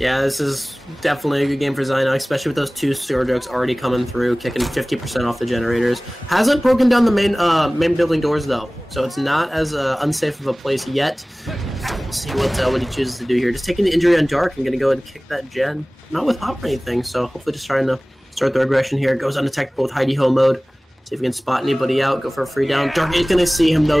Yeah, this is definitely a good game for Zynox, especially with those two Jokes already coming through, kicking 50% off the generators. Hasn't broken down the main uh, main building doors though, so it's not as uh, unsafe of a place yet. We'll see what uh, what he chooses to do here. Just taking the injury on Dark and gonna go and kick that gen. Not with Hop or anything, so hopefully just trying to start the aggression here. Goes undetectable with Hidey-Ho mode. See if we can spot anybody out. Go for a free down. Dark is gonna see him though.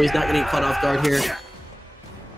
He's not gonna get caught off guard here.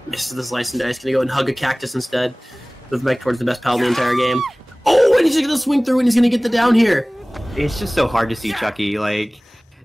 Misses the slice and dice. Gonna go and hug a cactus instead. Move back towards the best pal in the entire game. Oh, and he's just gonna swing through and he's gonna get the down here. It's just so hard to see Chucky. Like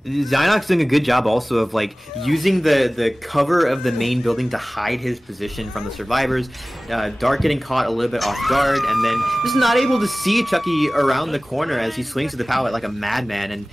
Zynox doing a good job also of like using the the cover of the main building to hide his position from the survivors. Uh, Dark getting caught a little bit off guard, and then just not able to see Chucky around the corner as he swings to the pallet like a madman. And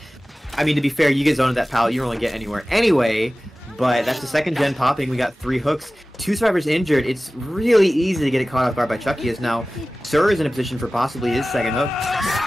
I mean, to be fair, you get zoned at that pallet, you don't really get anywhere anyway. But that's the second gen popping. We got three hooks. Two survivors injured. It's really easy to get it caught off guard by Chucky as now Sir is in a position for possibly his second hook.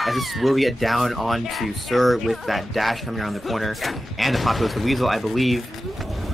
As this will get down onto Sir with that dash coming around the corner. And the pop goes to Weasel, I believe.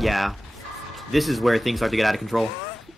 Yeah. This is where things start to get out of control.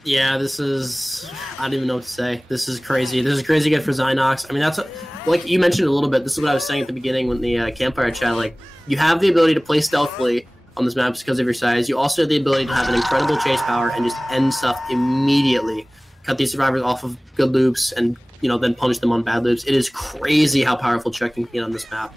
Yeah, this is. I don't even know what to say. This is crazy. This is crazy good for Zynox. I mean, that's like you mentioned a little bit. This is what I was saying at the beginning when the uh, campfire chat. Like, you have the ability to play stealthily on this map because of your size. You also have the ability to have an incredible chase power and just end stuff immediately. Cut these survivors off of good loops and you know then punish them on bad loops. It is crazy how powerful Chuck can get on this map.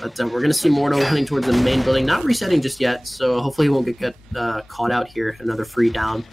But uh, we're gonna see Mordo running towards the main building, not resetting just yet. So hopefully he won't get, get uh, caught out here. Another free down.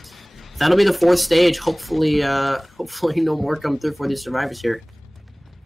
That'll be the fourth stage. Hopefully, uh, hopefully no more come through for these survivors here.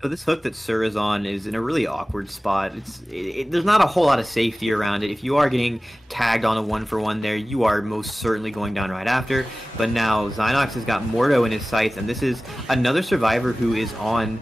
So this hook that Sir is on is in a really awkward spot. It's it, it, there's not a whole lot of safety around it. If you are getting tagged on a one for one there, you are most certainly going down right after. But now Zynox has got Mordo in his sights, and this is another survivor who is on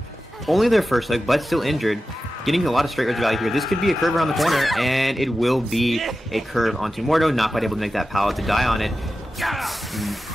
only their first hook, but still injured. Getting a lot of straight razor value here. This could be a curve around the corner, and it will be a curve onto Mordo. Not quite able to make that pallet to die on it.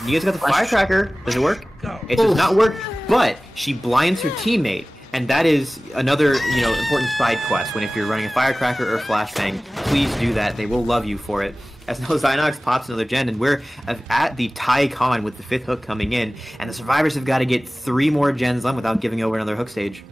Nia's got the firecracker. Does it work? It does not work, but she blinds her teammate. And that is another, you know, important side quest. When if you're running a firecracker or flashbang, please do that. They will love you for it. As now Zynox pops another gen, and we're at the tie con with the fifth hook coming in, and the survivors have got to get three more gens done without giving over another hook stage.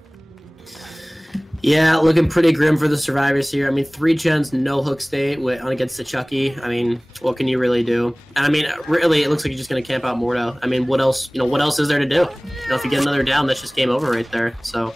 Yeah, looking pretty grim for the survivors here. I mean, three gens, no hook state with, against the Chucky. I mean, what can you really do? And I mean, really, it looks like you're just to camp out Mordo. I mean, what else? You know, what else is there to do? You know, if you get another down, that's just game over right there. So,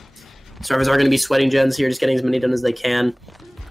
survivors are going to be sweating gens here, just getting as many done as they can.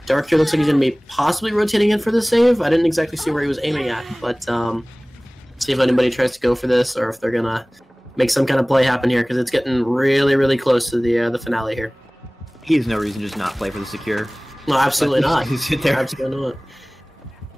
Dark here looks like he's to be possibly rotating in for the save. I didn't exactly see where he was aiming at, but um, see if anybody tries to go for this or if they're going to make some kind of play happen here because it's getting really, really close to the uh, the finale here he has no reason to just not play for the secure. No, absolutely not. Sit there. Absolutely not.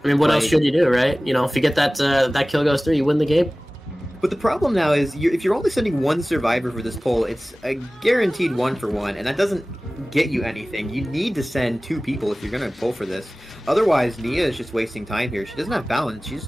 I mean, what like, else should you do, right? You know, if you get that uh, that kill goes through, you win the game. But the problem now is, you're, if you're only sending one survivor for this poll, it's a guaranteed one for one, and that doesn't get you anything. You need to send two people if you're going to pull for this. Otherwise, Nia is just wasting time here. She doesn't have balance. She's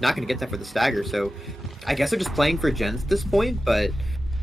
not going to get that for the stagger. So, I guess they're just playing for gens at this point. But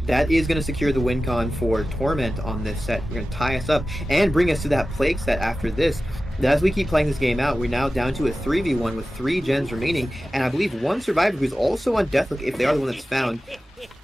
that is going to secure the win con for Torment on this set. We're going to tie us up and bring us to that Plague set after this. As we keep playing this game out, we're now down to a 3v1 with three gens remaining, and I believe one survivor who's also on Death Hook if they are the one that's found.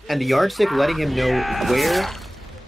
And the Yardstick letting him know where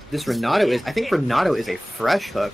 this Renato is. I think Renato is a fresh hook.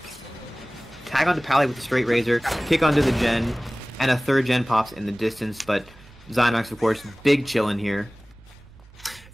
Tag onto Pally with the straight razor, kick onto the gen, and a third gen pops in the distance, but Zynox, of course, big chillin' here.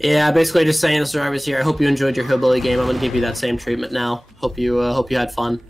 Yeah, basically just saying to survivors here. I hope you enjoyed your hillbilly game. I'm gonna give you that same treatment now. Hope you uh, hope you had fun.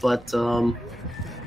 But um,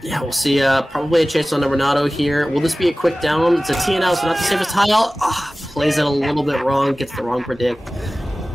yeah, we'll see. Uh, probably a chase on the Renato here. Will this be a quick down? It's a TNL, so not the safest tile. Ah, plays it a little bit wrong, gets the wrong predict.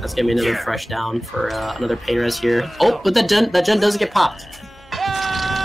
That's gonna be another fresh down for uh, another pain res here. Oh, but that gen that gen does get popped.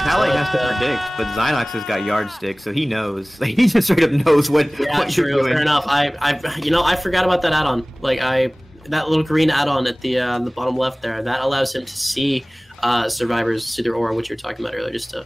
Pally has to predict, but Zynox has got yardstick, so he knows. Like, he just straight up knows what, Yeah, what true. you're doing. Fair enough. I, I, you know, I forgot about that add-on. Like I, that little green add-on at the uh, the bottom left there, that allows him to see uh, survivors through their aura, which you were talking about earlier. Just to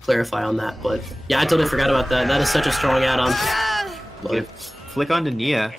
clarify on that, but yeah, I totally forgot about that. That is such a strong add-on. Love Yeah, it. flick onto Nia.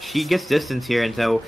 She gets distance here, and so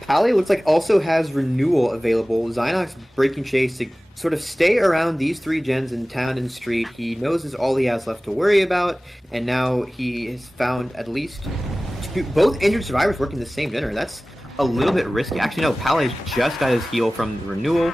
Pally looks like also has renewal available. Xynox breaking chase to sort of stay around these three gens in town and street. He knows is all he has left to worry about, and now he has found at least two, both injured survivors working the same dinner. That's a little bit risky. Actually, no, Pally's just got his heal from renewal.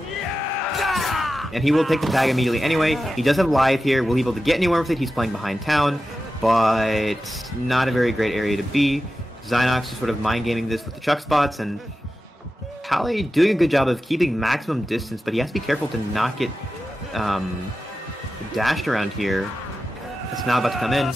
And he will take the tag immediately anyway. He does have Lithe here. Will he be able to get anywhere with it? He's playing behind town, but not a very great area to be. Zynox is sort of mind gaming this with the chuck spots, and Pally doing a good job of keeping maximum distance, but he has to be careful to not get um, dashed around here. It's now about to come in.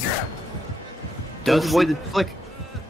Does avoid the flick.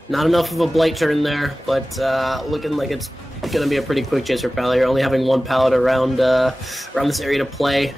Not enough of a blight turn there, but uh, looking like it's going to be a pretty quick chase for Pally. You're Only having one pallet around uh, around this area to play.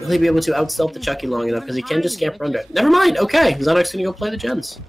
Will he be able to outstealth the Chucky long enough? Because he can just scamper under. it. Never mind. Okay, Xanox going to go play the gens.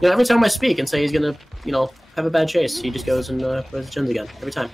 You know, every time I speak and say he's going to, you know, have a bad chase, he just goes and uh, plays the gens again every time.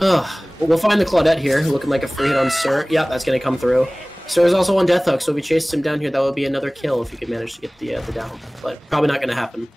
Ugh. we'll find the Claudette here, looking like a free hit on Sir. Yeah, that's going to come through. Sir is also on Death Hook, so if he chases him down here, that would be another kill if he could manage to get the uh, the down. But probably not going to happen.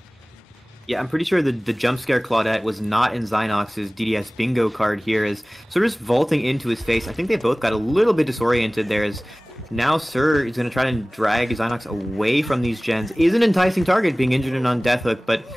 Yeah, I'm pretty sure the, the jump scare Claudette was not in Zynox's DDS bingo card here, as of just vaulting into his face. I think they both got a little bit disoriented there, as now Sir is going to try to drag Zynox away from these gens. Is an enticing target being injured and on Death Hook, but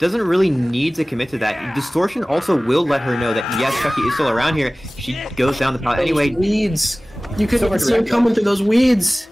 doesn't really need to commit to that. Distortion also will let her know that, yes, Chucky is still around here. She goes down the pallet anyway. Weeds. You couldn't So even hard to see him react to coming through those weeds.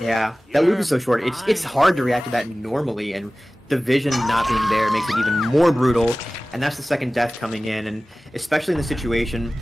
Yeah, that loop is so short. It's it's hard to react to that normally, and the vision not being there makes it even more brutal. And that's the second death coming in, and especially in the situation,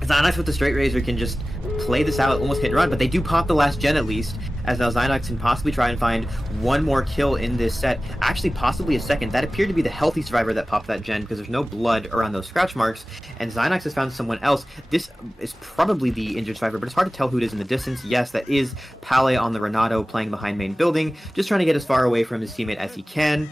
Zynox with the straight razor can just play this out, almost hit and run. But they do pop the last gen at least, as now Zynox can possibly try and find one more kill in this set. Actually, possibly a second. That appeared to be the healthy survivor that popped that gen because there's no blood around those scratch marks. And Zynox has found someone else. This is probably the injured survivor, but it's hard to tell who it is in the distance. Yes, that is Pally on the Renato playing behind main building, just trying to get as far away from his teammate as he can.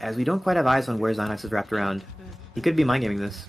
As we don't quite have eyes on where Zynox is wrapped around. He could be mind gaming this.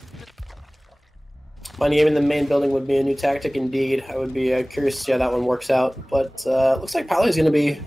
Finding him in the main building would be a new tactic indeed. I would be uh, curious to see how that one works out. But uh, looks like Pally is going to be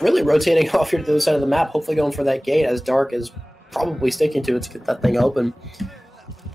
really rotating off here to the other side of the map, hopefully going for that gate as Dark is probably sticking to it to get that thing open.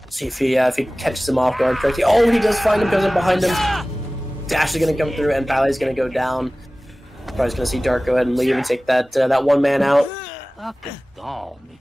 See if he uh, if he catches him off guard correctly. Oh, he does find him, goes up behind him. Dash is going to come through, and Pally's going to go down. Probably going to see Dark go ahead and leave and take that uh, that one man out.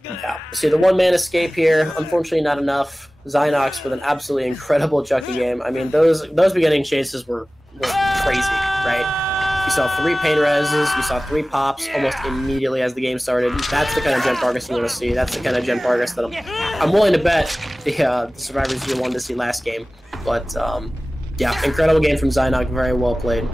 Yeah. See the one man escape here. Unfortunately, not enough. Zynox with an absolutely incredible Chucky game. I mean, those those beginning chases were, were crazy, right? You saw three pain reses, you saw three pops almost immediately as the game started. That's the kind of gen progress you want to see. That's the kind of gen progress that I'm, I'm willing to bet the, uh, the survivors you wanted to see last game. But um, yeah, incredible game from Zynox. Very well played.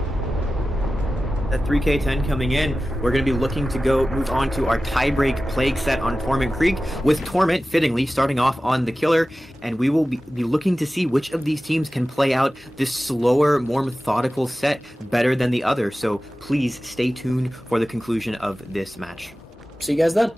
That 3K10 coming in, we're going to be looking to go move on to our tiebreak plague set on Torment Creek, with Torment fittingly starting off on the killer, and we will be, be looking to see which of these teams can play out this slower, more methodical set better than the other. So please stay tuned for the conclusion of this match. See you guys then.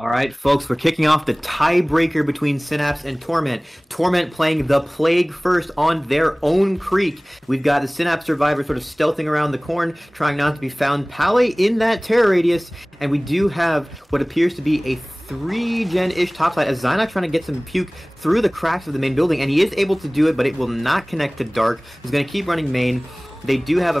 All right, folks, we're kicking off the tiebreaker between Synapse and Torment. Torment playing the Plague first on their own creek. We've got the Synapse survivor sort of stealthing around the corn, trying not to be found. Pally in that terror radius, and we do have what appears to be a three gen ish topside as Zynox trying to get some puke through the cracks of the main building, and he is able to do it, but it will not connect to Dark, who's going to keep running main. They do have a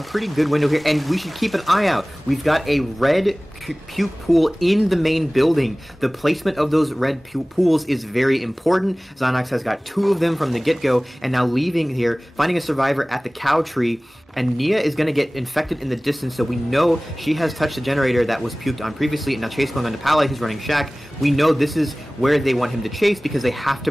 pretty good window here, and we should keep an eye out. We've got a red pu- puke pool in the main building. The placement of those red pu- pools is very important. Zynox has got two of them from the get-go, and now leaving here, finding a survivor at the cow tree, and Nia is going to get infected in the distance, so we know she has touched the generator that was puked on previously, and now Chase going on to Pally, who's running Shack. We know this is where they want him to chase because they have to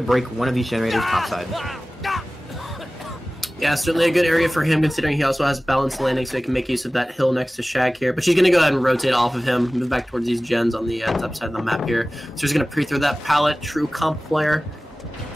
break one of these generators topside. Ah, ah, ah, Yeah, certainly a good area for him considering he also has balanced landing so he can make use of that hill next to Shack here. But she's going to go ahead and rotate off of him, move back towards these gens on the uh, top side of the map here. So she's going to pre-throw that pallet, true comp player.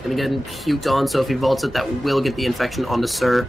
Going to get puked on, so if he vaults it, that will get the infection onto Sir.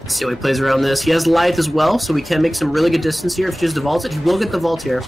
Let's see how he plays around this. He has Lithe as well, so we can make some really good distance here. If he just vaults it, he will get the vault here.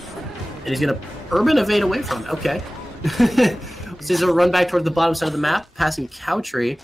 And he's going to Urban evade away from it. Okay. so he's going to run back toward the bottom side of the map, passing Cowtree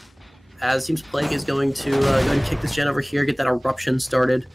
as seems Plague is going to uh, go and kick this gen over here, get that eruption started.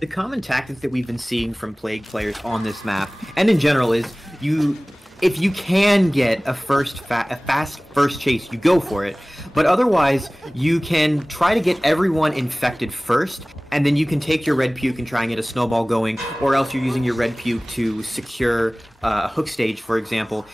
The common tactic that we've been seeing from Plague players on this map, and in general, is you, if you can get a first fa a fast first chase, you go for it. But otherwise, you can try to get everyone infected first, and then you can take your red puke and try and get a snowball going, or else you're using your red puke to secure uh, a hook stage, for example.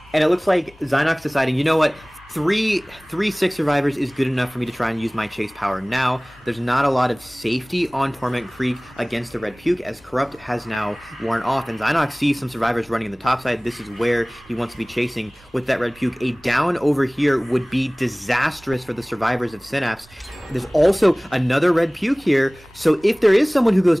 And it looks like Zynox deciding, you know what, three three six survivors is good enough for me to try and use my chase power now. There's not a lot of safety on Torment Creek against the Red Puke as Corrupt has now worn off and Zynox sees some survivors running in the top side. This is where he wants to be chasing with that Red Puke. A down over here would be disastrous for the survivors of Synapse. There's also another Red Puke here, so if there is someone who goes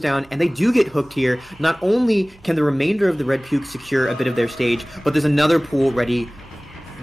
down and they do get hooked here, not only can the remainder of the Red Puke secure a bit of their stage, but there's another pool ready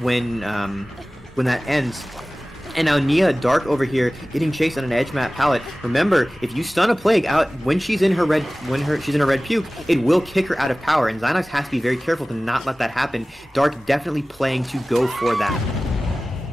when um, when that ends. And now Nia Dark over here getting chased on an edge map palette. Remember, if you stun a plague out when she's in her red when her she's in her red puke, it will kick her out of power. And Zynox has to be very careful to not let that happen. Dark definitely playing to go for that.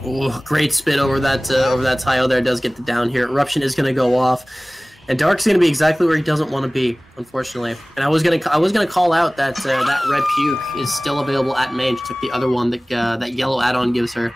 Oh, great spin over that uh, over that tile there. Does get the down here. Eruption is going to go off. And Dark's going to be exactly where he doesn't want to be, unfortunately. And I was going to I was going to call out that uh, that red puke is still available at main. Took the other one that uh, that yellow add-on gives her.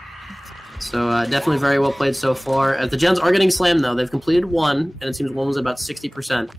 So uh, definitely very well played so far. As the gens are getting slammed though, they've completed one, and it seems one was about 60%.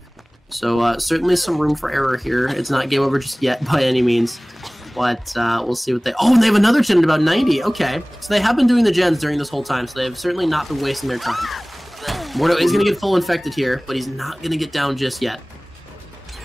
So uh, certainly some room for error here. It's not game over just yet by any means. But uh, we'll see what they... Oh, and they have another gen at about 90. Okay. So they have been doing the gens during this whole time, so they've certainly not been wasting their time. Mordo is going to get full infected here, but he's not going to get down just yet.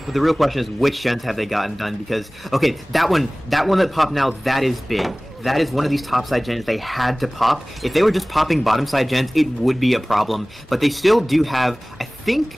But the real question is, which gens have they gotten done? Because, okay, that one, that one that popped now, that is big that is one of these top side gens they had to pop. If they were just popping bottom side gens, it would be a problem. But they still do have, I think,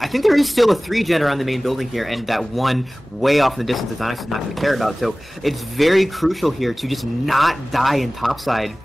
I think there is still a three gen around the main building here, and that one way off in the distance that Onyx is not going to care about. So it's very crucial here to just not die in topside.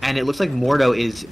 And it looks like Mordo is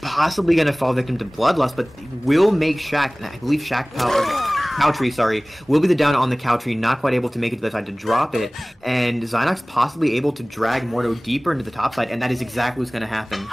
possibly going to fall victim to Bloodlust, but will make Shack, and I believe Shack Power cow tree, sorry, will be the down on the cow tree, not quite able to make it to the side to drop it, and Zynox possibly able to drag Mordo deeper into the top side, and that is exactly what's going to happen.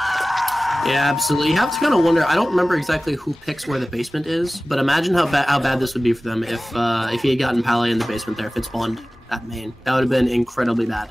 Yeah, absolutely. You have to kind of wonder. I don't remember exactly who picks where the basement is, but imagine how bad how bad this would be for them if uh, if he had gotten Pally in the basement there, if it spawned that main. That would have been incredibly bad.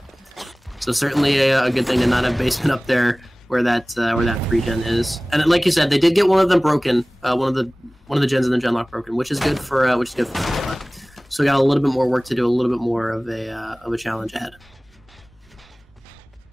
So certainly a, a good thing to not have basement up there where that uh, where that three gen is. And like you said, they did get one of them broken. Uh, one of the one of the gens in the genlock broken, which is good for uh, which is good for. So we got a little bit more work to do, a little bit more of a uh, of a challenge ahead.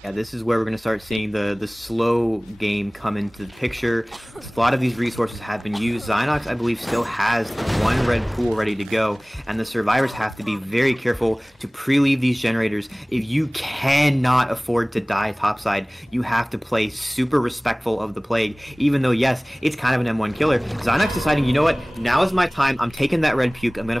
Yeah, this is where we're going to start seeing the, the slow game come into the picture. A lot of these resources have been used. Zynox, I believe, still has one red pool ready to go, and the survivors have to be very careful to pre-leave these generators. If you cannot afford to die topside, you have to play super respectful of the Plague, even though, yes, it's kind of an M1 killer. Zynox deciding, you know what, now is my time, I'm taking that red puke, I'm going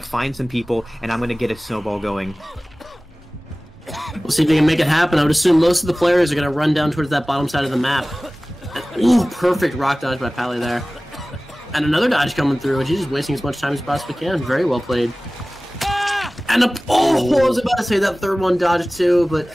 to find some people, and I'm going to get a snowball going. We'll see if they can make it happen. I would assume most of the players are going to run down towards that bottom side of the map. ooh, perfect rock dodge by Pally there. And another dodge coming through, and he's just wasting as much time as possibly can. Very well played. And a, oh, I was about to say that third one dodge too, but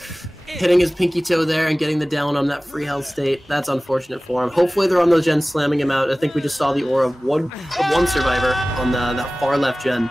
hitting his pinky toe there and getting the down on that free health state, that's unfortunate for him. Hopefully they're on those gens slamming him out. I think we just saw the aura of one, of one survivor on the, that far left gen.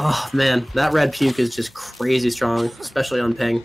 Oh man, that red puke is just crazy strong, especially on ping.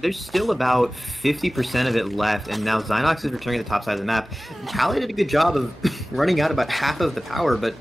There's still about 50% of it left, and now Zynox is returning to the top side of the map. Pally did a good job of running out about half of the power, but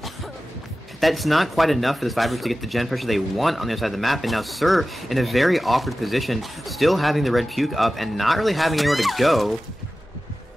that's not quite enough for the Vipers to get the gen pressure they want on the other side of the map, and now Sir in a very awkward position, still having the red puke up and not really having anywhere to go.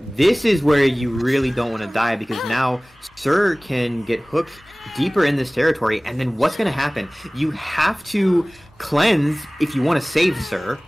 This is where you really don't want to die, because now Sir can get hooked deeper in this territory, and then what's going to happen? You have to cleanse if you want to save Sir,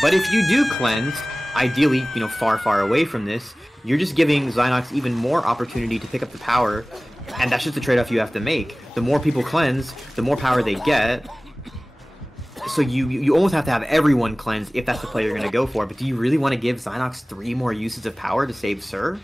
but if you do cleanse, ideally, you know, far, far away from this, you're just giving Xynox even more opportunity to pick up the power, and that's just the trade-off you have to make. The more people cleanse, the more power they get. So you you almost have to have everyone cleanse if that's the play you're going to go for. But do you really want to give Xynox three more uses of power to save Sir?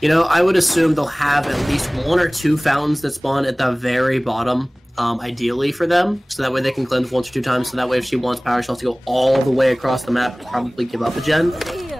You know, I would assume they'll have at least one or two fountains that spawn at the very bottom, um, ideally for them, so that way they can cleanse once or two times. So that way, if she wants power, she'll have to go all the way across the map, probably give up a gen.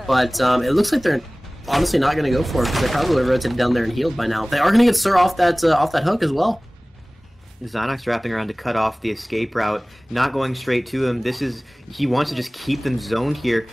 But um, it looks like they're honestly not going to go for it because they probably would have rotated down there and healed by now. They are going to get Sir off that uh, off that hook as well. Xynox wrapping around to cut off the escape route, not going straight to him. This is he wants to just keep them zoned here.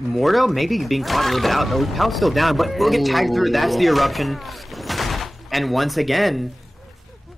Mordo maybe being caught a little bit out. No, Pal's still down, but we'll get tagged through. That's the eruption. And once again,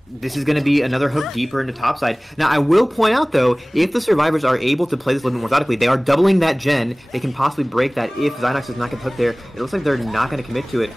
this is going to be another hook deeper into topside. Now, I will point out, though, if the survivors are able to play this a little bit more methodically, they are doubling that gen. They can possibly break that if Xynox is not going to hook there. It looks like they're not going to commit to it.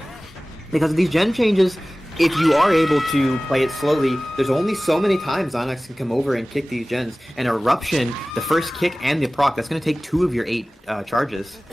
Because of these gen changes, if you are able to play it slowly, there's only so many times Onyx can come over and kick these gens. And Eruption, the first kick and the proc, that's going to take two of your eight uh, charges.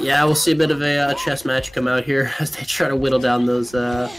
Yeah, we'll see a bit of a uh, chess match come out here as they try to whittle down those uh,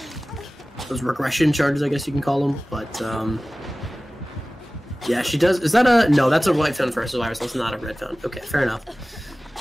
those regression charges, I guess you can call them. But um, yeah, she does. Is that a no? That's a white fountain for her survivors. That's not a red fountain. Okay, fair enough.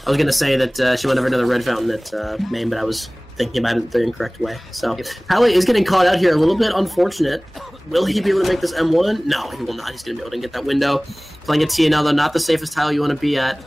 I was gonna say that uh, she went over another red fountain at uh, main, but I was thinking about it the incorrect way. So yep. Pally is getting caught out here. A little bit unfortunate. Will he be able to make this M1? No, he will not. He's going to be able to get that window. Playing a TNL, though, not the safest tile you want to be at.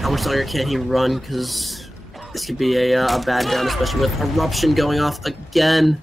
How much longer can he run? Because this could be a, uh, a bad down, especially with Eruption going off again.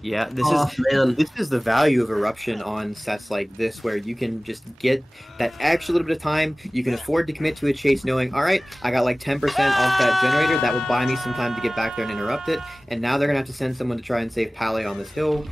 Yeah, this oh, is man. this is the value of eruption on sets like this, where you can just get that extra little bit of time. You can afford to commit to a chase, knowing, all right, I got like 10% off that generator. That will buy me some time to get back there and interrupt it. And now they're gonna have to send someone to try and save Pally on this hill.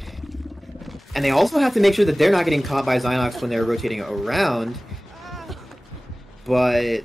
And they also have to make sure that they're not getting caught by Xynox when they're rotating around. But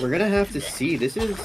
we're gonna have to see. This is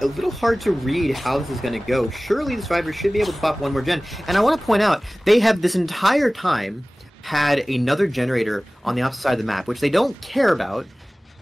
a little hard to read how this is going to go. Surely the survivors should be able to pop one more gen. And I want to point out, they have this entire time had another generator on the opposite side of the map, which they don't care about.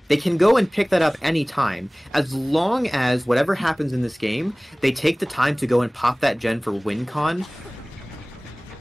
They can go and pick that up anytime, as long as whatever happens in this game, they take the time to go and pop that gen for WinCon,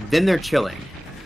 then they're chilling.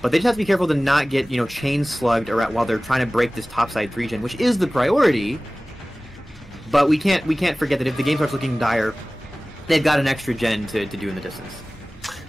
But they just have to be careful to not get, you know, chain slugged around while they're trying to break this topside 3 gen, which is the priority, but we can't we can't forget that if the game starts looking dire, they've got an extra gen to, to do in the distance.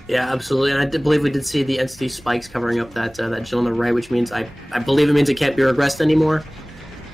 Yeah, absolutely, and I did believe we did see the entity spikes covering up that uh, that gen on the right, which means I I believe it means it can't be regressed anymore.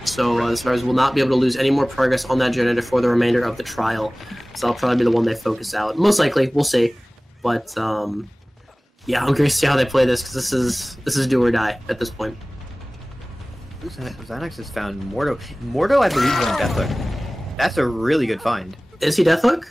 So uh, as far we'll not be able to lose any more progress on that generator for the remainder of the trial. So that'll probably be the one they focus out. Most likely, we'll see. But um, yeah, I'm curious to see how they play this because this is this is do or die at this point. Xynox has found Mordo. Mordo, I believe, is on Deathhook. That's a really good find. Is he Deathhook?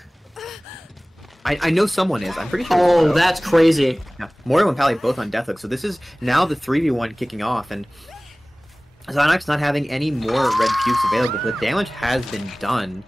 I, I know someone is. I'm pretty sure. Oh, that's crazy. Yeah, Mordo and Pally both on Deathhook. So this is now the 3v1 kicking off, and Xynox not having any more red pukes available. The damage has been done.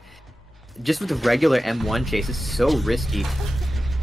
Just with the regular M1 chase, is so risky.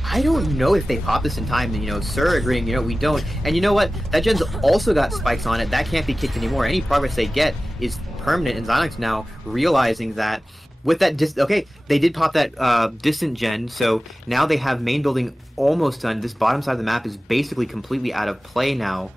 I don't know if they pop this in time. You know, Sir agreeing, you know, we don't. And you know what? That gen's also got spikes on it. That can't be kicked anymore. Any progress they get is permanent. And Xynox now realizing that with that dis- okay they did pop that uh, distant gen so now they have main building almost done this bottom side of the map is basically completely out of play now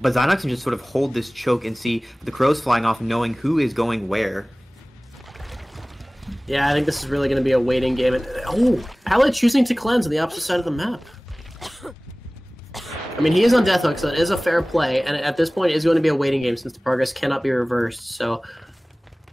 but Xynox can just sort of hold this choke and see the crows flying off knowing who is going where yeah, I think this is really going to be a waiting game. And, oh, Pally choosing to cleanse on the opposite side of the map. I mean, he is on Deathhook, so it is a fair play. And at this point, it is going to be a waiting game since the progress cannot be reversed. So,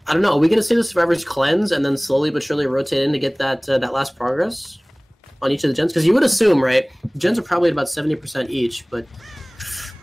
I don't know. Are we going to see the survivors cleanse and then slowly but surely rotate in to get that uh, that last progress on each of the gens? Because you would assume, right? Gens are probably at about 70% each, but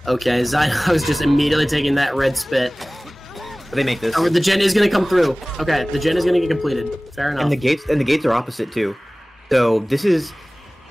okay, Zyno was just immediately taking that red spit. But they make this. Oh, the gen is gonna come through. Okay, the gen is gonna get completed. Fair enough. And the gates and the gates are opposite too. So this is,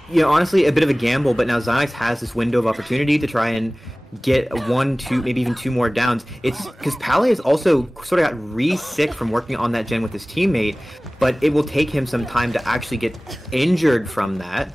you know, honestly a bit of a gamble. But now Xynox has this window of opportunity to try and get one, two, maybe even two more downs. It's because Pally has also sort of got re-sick from working on that gen with his teammate, but it will take him some time to actually get injured from that.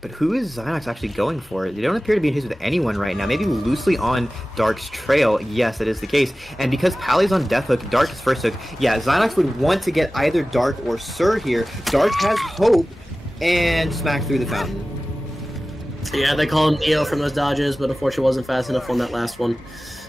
But who is Xynox actually going for? They don't appear to be in his with anyone right now. Maybe loosely on Dark's trail. Yes, that is the case. And because Pally's on Death Hook, Dark is first hook. Yeah, Xynox would want to get either Dark or Sir here. Dark has hope and smack through the fountain. Yeah, they call him Neo from those dodges, but unfortunately wasn't fast enough on that last one.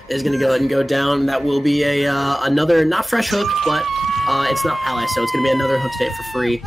Is going to go ahead and go down. That will be a uh, another, not fresh hook, but uh, it's not Pally, so it's going to be another hook state for free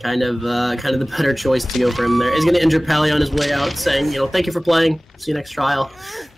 kind of uh, kind of the better choice to go for him there. He's going to injure Pally on his way out, saying, you know, thank you for playing. See you next trial.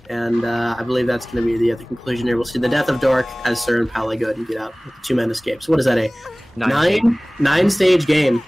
And uh, I believe that's going to be the, uh, the conclusion here. We'll see the death of Dark as Sir and Pally go ahead and get out with two men escape. So what is that, a nine, nine, nine stage game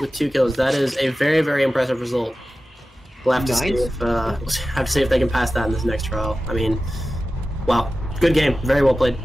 with two kills? That is a very, very impressive result. We'll have to, see if, uh, have to see if they can pass that in this next trial. I mean, wow. Good game. Very well played.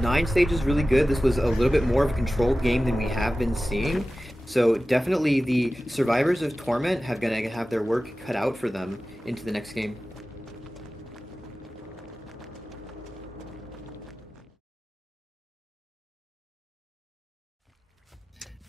Nine stages really good. This was a little bit more of a controlled game than we have been seeing. So definitely the survivors of Torment have gonna have their work cut out for them into the next game.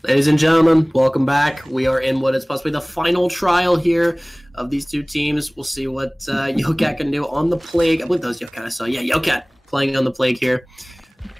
Ladies and gentlemen, welcome back. We are in what is possibly the final trial here of these two teams. We'll see what uh, Yokat can do on the Plague. I believe that was Yokat I saw. Yeah, Yokat playing on the Plague here.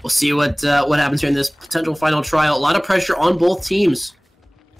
We'll see what uh, what happens here in this potential final trial. A lot of pressure on both teams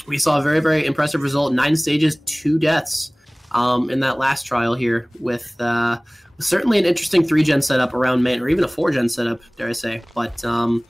we saw a very, very impressive result. Nine stages, two deaths um, in that last trial here with uh, certainly an interesting three gen setup around main, or even a four gen setup, dare I say. But um,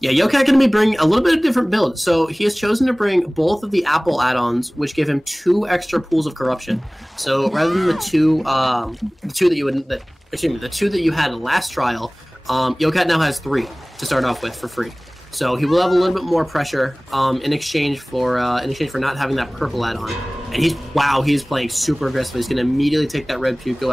yeah, Yokat going to be bringing a little bit of different build. So he has chosen to bring both of the Apple add-ons, which give him two extra pools of corruption. So rather than the two, um, the two that you would, that, excuse me, the two that you had last trial, um, Yokat now has three to start off with for free. So he will have a little bit more pressure um, in exchange for uh, in exchange for not having that purple add-on. And he's wow, he's playing super aggressive. He's going to immediately take that red puke, go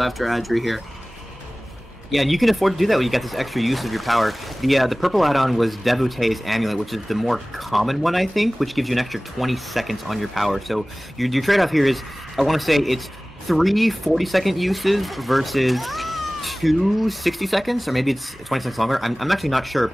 after Adri here. Yeah, and you can afford to do that when you got this extra use of your power. The uh, the purple add-on was Devotee's Amulet, which is the more common one, I think, which gives you an extra 20 seconds on your power. So your, your trade-off here is, I want to say it's three 40-second uses versus two 60 seconds, or maybe it's 20 seconds longer. I'm, I'm actually not sure.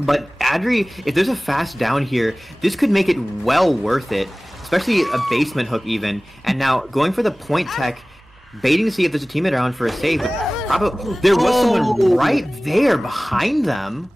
But Adri, if there's a fast down here, this could make it well worth it, especially a basement hook even. And now going for the point tech, baiting to see if there's a teammate around for a save. But probably oh, there was oh. someone right there behind them.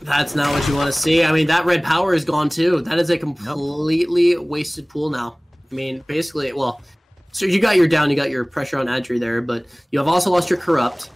That's not what you want to see. I mean, that red power is gone too. That is a completely nope. wasted pool now. I mean, basically, well, so you got your down, you got your pressure on Adri there, but you have also lost your corrupt.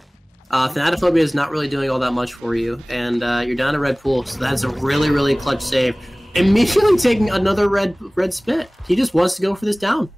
Uh, Thanatophobia is not really doing all that much for you, and uh, you're down to red pool, so that's a really, really clutch save. Immediately taking another red red spit. He just wants to go for this down.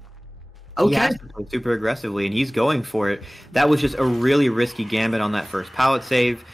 Okay. super aggressively, and he's going for it. That was just a really risky gambit on that first pallet save,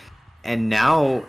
and now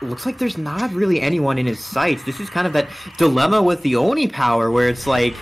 looks like there's not really anyone in his sights. This is kind of that dilemma with the Oni power, where it's like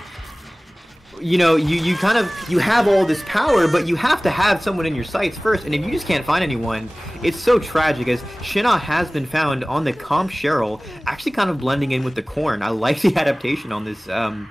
you know, you, you kind of, you have all this power, but you have to have someone in your sights first, and if you just can't find anyone, it's so tragic, as Shinnah has been found on the Comp Cheryl, actually kind of blending in with the Corn. I like the adaptation on this um,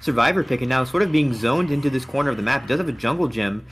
Survivor pick, and now sort of being zoned into this corner of the map. He does have a Jungle Gym,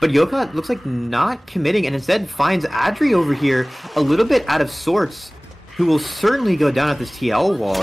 but Yokat looks like not committing, and instead finds Adri over here, a little bit out of sorts, who will certainly go down at this TL wall.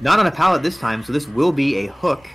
Not on a pallet this time, so this will be a hook.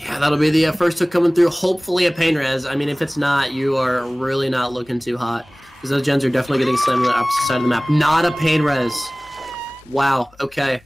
Yeah, that'll be the uh, first hook coming through. Hopefully a pain res. I mean, if it's not, you are really not looking too hot. Because those gens are definitely getting slammed on the opposite side of the map. Not a pain res. Wow, okay.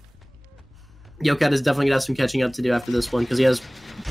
Yokat is definitely going to have some catching up to do after this one. Because he has,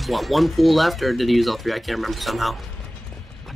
what, one pool left? Or did he use all three? I can't remember somehow.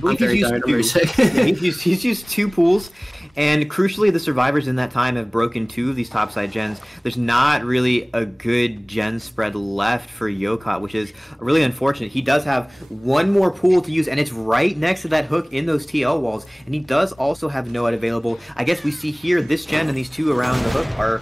I'm very tired. I'm very sick. yeah, he's, used, he's used two pools. And crucially, the survivors in that time have broken two of these topside gens. There's not really a good gen spread left for Yokat, which is really unfortunate. He does have one more pool to use, and it's right next to that hook in those TL walls. And he does also have NOED available. I guess we see here this gen and these two around the hook are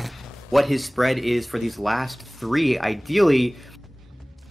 what his spread is for these last three. Ideally,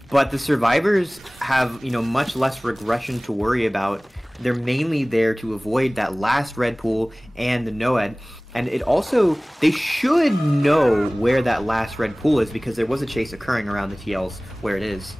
but the survivors have you know much less regression to worry about they're mainly there to avoid that last red pool and the NOED. And it also, they should know where that last red pool is because there was a chase occurring around the TLs where it is.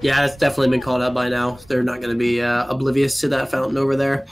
Yeah, it's definitely been called out by now. They're not going to be uh, oblivious to that fountain over there.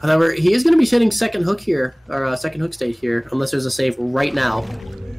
However, he is going to be sitting second hook here, or uh, second hook state here, unless there's a save right now.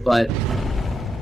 But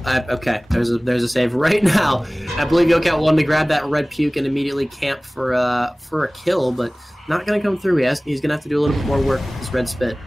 Okay, there's a there's a save right now. I believe Yokat wanted to grab that red puke and immediately camp for uh for a kill, but not gonna come through. He has, he's gonna have to do a little bit more work with his red spit.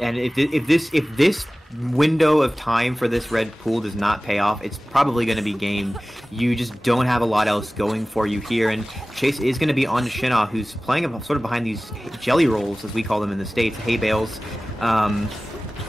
And if if this if this window of time for this red pool does not pay off, it's probably going to be game. You just don't have a lot else going for you here, and Chase is going to be on to who's playing sort of behind these jelly rolls, as we call them in the States, hay bales, um,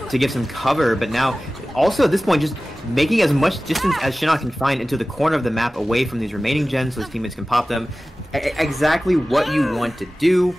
to give some cover, but now, also at this point, just making as much distance as Shinnah can find into the corner of the map away from these remaining gens so his teammates can pop them. A exactly what you want to do.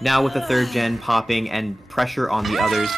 Now with the third gen popping and pressure on the others,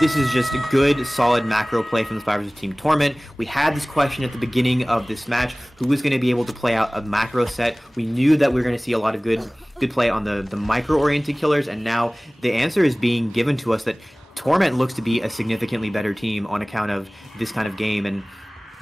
this is just a good, solid macro play from the Survivors of Team Torment. We had this question at the beginning of this match, who was going to be able to play out a macro set. We knew that we were going to see a lot of good good play on the, the micro-oriented killers, and now the answer is being given to us that Torment looks to be a significantly better team on account of this kind of game, and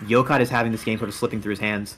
Yokat is having this game sort of slipping through his hands.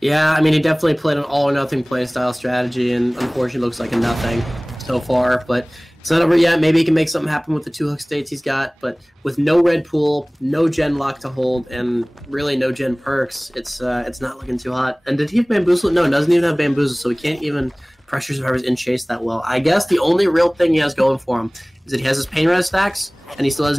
Yeah, I mean, he definitely played an all or nothing play style strategy, and unfortunately looks like a nothing so far, but it's not over yet. Maybe he can make something happen with the two hook states he's got, but with no red pool, no gen lock to hold, and really no gen perks, it's uh, it's not looking too hot. And did he have bamboozle? No, doesn't even have bamboozle, so he can't even pressure survivors in chase that well. I guess the only real thing he has going for him is that he has his pain res stacks, and he still has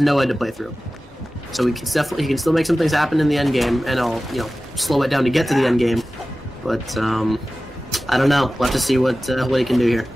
Noed to play through. So he can definitely he can still make some things happen in the end game, and I'll you know slow it down to get to the end game. But um, I don't know. We'll have to see what uh, what he can do here.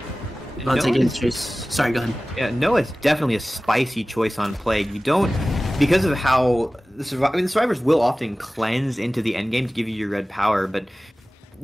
Not taking chase. Sorry, go ahead. Yeah, Noed's definitely a spicy choice on Plague. You don't, because of how the survivors, I mean, the survivors will often cleanse into the end game to give you your red power, but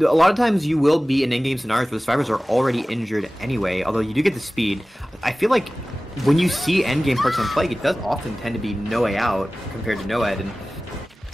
a lot of times you will be in endgame scenarios where the survivors are already injured anyway, although you do get the speed. I feel like when you see endgame perks on Plague, it does often tend to be no way out compared to Noed, and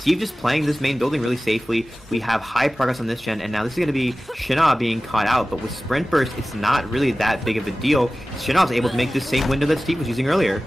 Steve just playing this main building really safely. We have high progress on this gen, and now this is going to be Shinnah being caught out. But with Sprint Burst, it's not really that big of a deal. Shinnah's able to make this same window that Steve was using earlier.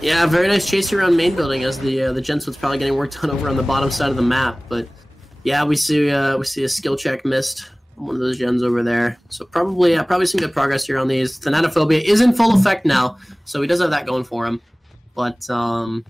Yeah, very nice chase around main building as the uh, the Genswood's probably getting worked on over on the bottom side of the map. But yeah, we see uh, we see a skill check missed one of those gens over there. So probably uh, probably some good progress here on these. Thanatophobia is in full effect now, so he does have that going for him. But um,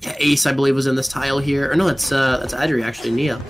yeah, Ace, I believe, was in this tile here. Or no, that's uh, that's Adri actually, Nia.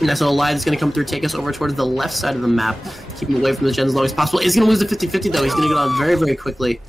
And that's a line that's going to come through, take us over towards the left side of the map, keep him away from the gens as long as possible. He's going to lose the 50-50 though. He's going to get on very, very quickly.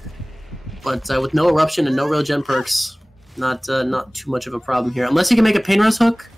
But uh, with no eruption and no real gen perks, not uh, not too much of a problem here. Unless he can make a pain res hook.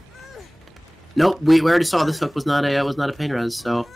Nope, we, we already saw this hook was not a was not a pain res, so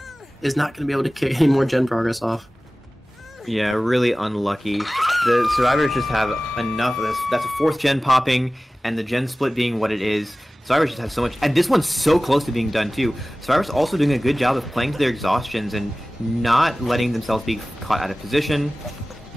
is not going to be able to kick any more gen progress off. Yeah, really unlucky. The survivors just have enough of this. That's a fourth gen popping, and the gen split being what it is. Survivors just have so much, and this one's so close to being done too. Survivors also doing a good job of playing to their exhaustions and not letting themselves be caught out of position.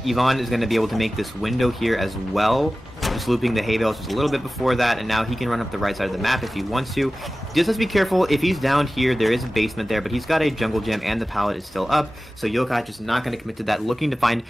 Yvonne is going to be able to make this window here as well just looping the hay bales just a little bit before that, and now he can run up the right side of the map if he wants to. Just has to be careful. If he's down here, there is a basement there, but he's got a jungle gym and the pallet is still up, so Yokat just not going to commit to that, looking to find,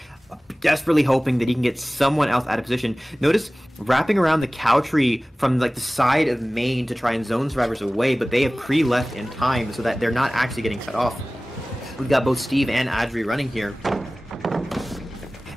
desperately hoping that he can get someone else out of position. Notice wrapping around the cow tree from like the side of main to try and zone survivors away, but they have pre-left in time so that they're not actually getting cut off. We've got both Steve and Adri running here.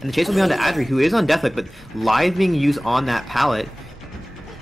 And the chase will be on to Adri, who is on Death Hook, but Lithe being used on that pallet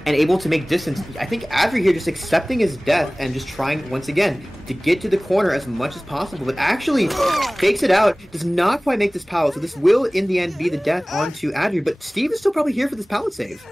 and able to make distance. I think Adri here just accepting his death and just trying, once again, to get to the corner as much as possible, but actually fakes it out, does not quite make this pallet, so this will, in the end, be the death onto Adri, but Steve is still probably here for this pallet save.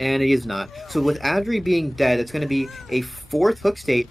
And he is not. So with Adri being dead, it's going to be a fourth hook state,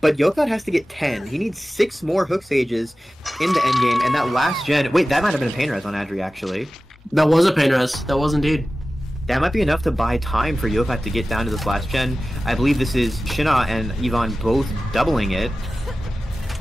but Yokat has to get 10. He needs 6 more hook stages in the endgame, and that last gen... Wait, that might have been a pain res on Adri, actually. That was a pain res. That was indeed. That might be enough to buy time for Yokat to get down to this last gen. I believe this is Shinnah and Yvonne both doubling it.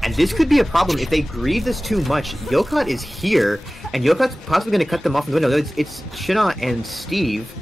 And this could be a problem if they grieve this too much. Yokat is here, and Yokat's possibly going to cut them off in the window. It's, it's Shinnah and Steve.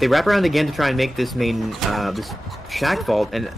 They wrap around again to try and make this main, uh, this shack vault, and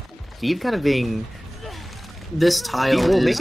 Steve kind of being. This tile is.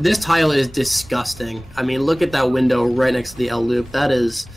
This tile is disgusting. I mean, look at that window right next to the L loop. That is,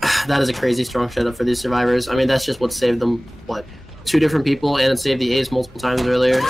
that is a crazy strong setup for these survivors. I mean, that's just what saved them. What, two different people, and it saved the A's multiple times earlier.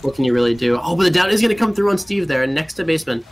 What can you really do? Oh, but the down is going to come through on Steve there, next to basement.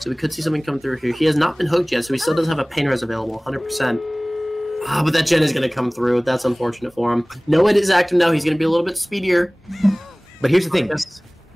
So we could see something come through here. He has not been hooked yet, so he still doesn't have a pain res available, 100%. Ah, but that gen is going to come through. That's unfortunate for him. Noed is active now. He's going to be a little bit speedier. But here's the thing: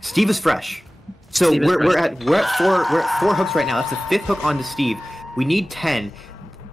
Steve is fresh. So Steve we're, we're at we're at four we're at four hooks right now. That's the fifth hook onto Steve. We need ten.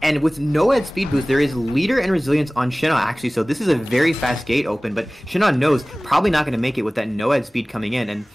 And with Noed speed boost, there is leader and resilience on Shinnah actually. So this is a very fast gate open, but Shinnah knows probably not going to make it with that Noed speed coming in. And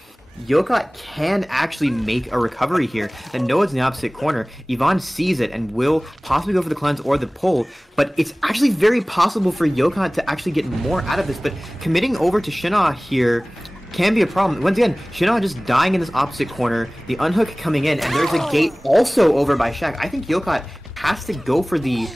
Yokat can actually make a recovery here. And Noed's in the opposite corner. Yvonne sees it and will possibly go for the cleanse or the pull. But it's actually very possible for Yokat to actually get more out of this. But committing over to Shinnah here can be a problem. Once again, Shinnah just dying in this opposite corner, the unhook coming in, and there's a oh. gate also over by Shack. I think Yokat has to go for the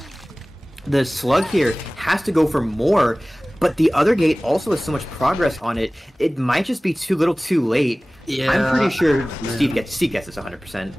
the slug here, has to go for more, but the other gate also has so much progress on it, it might just be too little too late. Yeah. I'm pretty sure Steve gets Steve gets this 100%.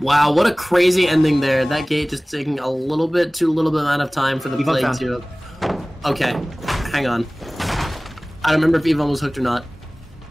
Wow, what a crazy ending there. That gate just taking a little bit too little bit amount of time for the play to. Okay, hang on. I don't remember if Yvonne was hooked or not.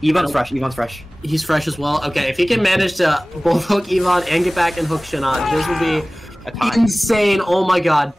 Yvonne's fresh, Yvonne's fresh. He's fresh as well. Okay, if he can manage to both hook Yvonne and get back and hook Shannon, this would be insane. Oh my god.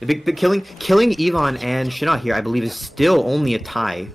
The big killing killing Yvonne and Shinnah here, I believe, is still only a tie.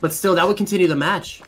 But still, that would continue the match.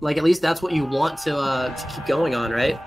Like, at least that's what you want to, uh, to keep going on, right?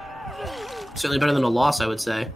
Certainly better than a loss, I would say.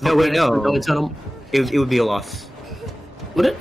No, wait, no. It, it would be a loss. Would it?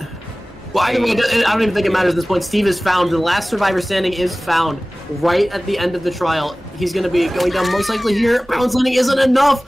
Well, I, I don't even think it matters at this point. Steve is found. The last survivor standing is found right at the end of the trial. He's going to be going down most likely here. Bounce landing isn't enough.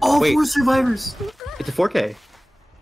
All Wait. four survivors. It's a 4K.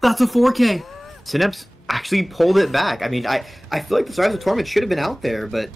That's a 4K. Synapse actually pulled it back. I mean, I, I feel like the Stars of Torment should have been out there, but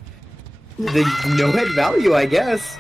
the Noed value, I guess.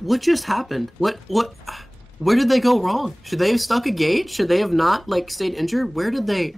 What just happened? What what? Where did they go wrong? Should they have stuck a gate? Should they have not like stayed injured? Where did they?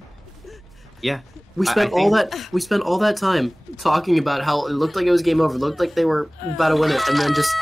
Yeah. We spent I all think- that we spent all that time talking about how it looked like it was game over. It looked like they were about to win it, and then just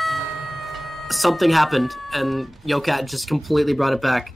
something happened, and Yokat just completely brought it back.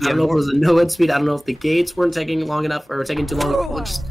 I Yeah, don't know if it was a no head speed. I don't know if the gates weren't taking long enough or taking too long. Just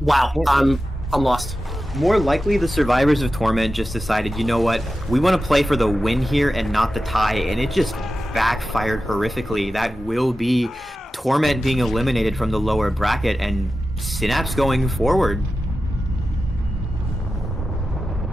wow, I'm I'm lost. More likely, the survivors of Torment just decided, you know what, we want to play for the win here and not the tie, and it just backfired horrifically. That will be Torment being eliminated from the lower bracket and Synapse going forward.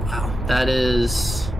Wow, that is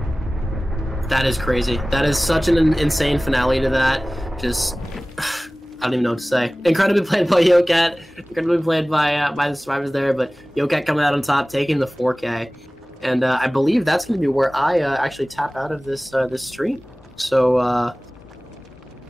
that is crazy. That is such an insane finale to that. Just I don't even know what to say. Incredibly played by Yokat. Incredibly played by uh, by the survivors there, but Yokat coming out on top, taking the 4K, and uh, I believe that's going to be where I uh, actually tap out of this uh, this stream. So uh,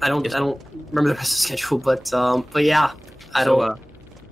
I don't Yes. I don't remember the rest of the schedule, but um, but yeah, I So, don't. uh,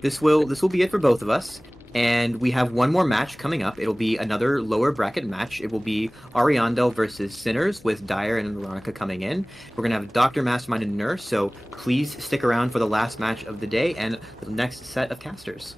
this will this will be it for both of us. And we have one more match coming up. It'll be another lower bracket match. It will be Ariandel versus Sinners with Dyer and Veronica coming in. We're gonna have Doctor Mastermind and Nurse. So please stick around for the last match of the day and the next set of casters.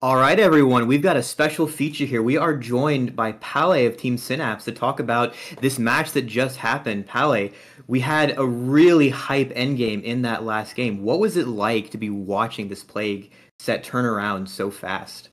All right, everyone, we've got a special feature here. We are joined by Pale of Team Synapse to talk about this match that just happened. Pale, we had a really hype endgame in that last game. What was it like to be watching this plague set turn around so fast?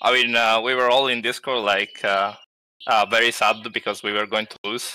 I mean, uh, we were all in Discord like uh, uh, very sad because we were going to lose,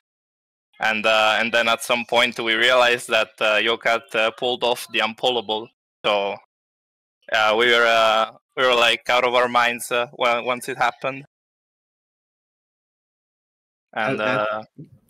and uh, and then at some point we realized that uh, Yokat uh, pulled off the unpullable. So uh, we were uh, we were like out of our minds uh, when, once it happened. And Uh,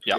yeah.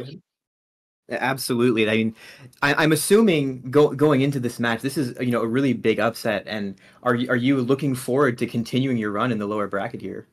Absolutely. I mean, I, I'm assuming go, going into this match, this is you know a really big upset. And are you, are you looking forward to continuing your run in the lower bracket here?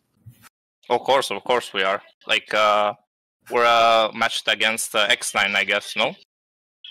Of course, of course, we are. Like, uh, we're uh, matched against uh, X9, I guess, no?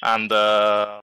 And uh,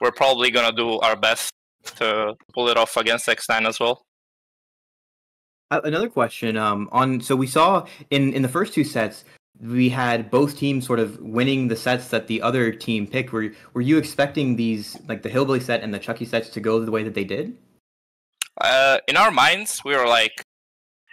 we're probably gonna do our best to pull it off against X9 as well. Uh, Another question. Um, on so we saw in in the first two sets, we had both teams sort of winning the sets that the other team picked. Were were you expecting these like the Hillbilly set and the Chucky sets to go the way that they did? Uh, in our minds, we were like,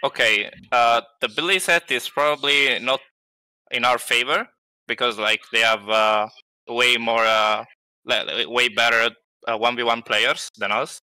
okay, uh, the Billy set is probably not in our favor because like they have uh, way more, uh, way better uh, 1v1 players than us.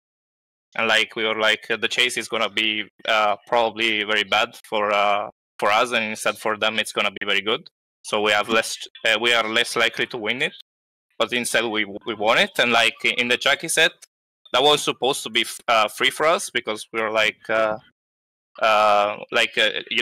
And like we were like the chase is gonna be uh, probably very bad for uh, for us, and instead for them it's gonna be very good. So we have less, uh, we are less likely to win it, but instead we we won it. And like in the Chucky set, that was supposed to be uh, free for us because we were like. Uh, uh, like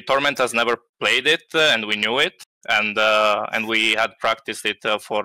Torment has never played it, and we knew it, and and we had practiced it for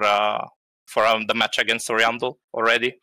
for um, the match against Ariandel already.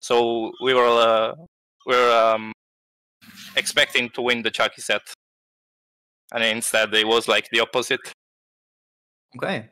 So we were uh, were um, expecting to win the Chucky set, and instead it was like the opposite. Okay,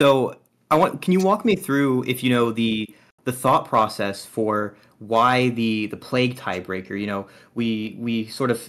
so I want. Can you walk me through if you know the the thought process for why the the plague tiebreaker? You know, we we sort of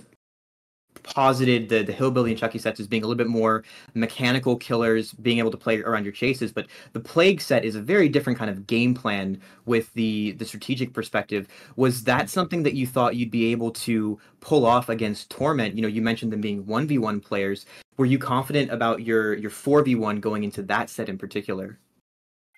posited the, the hillbilly and chucky sets as being a little bit more mechanical killers being able to play around your chases but the plague set is a very different kind of game plan with the the strategic perspective. Was that something that you thought you'd be able to pull off against torment? You know you mentioned them being 1v1 players. Were you confident about your your 4v1 going into that set in particular?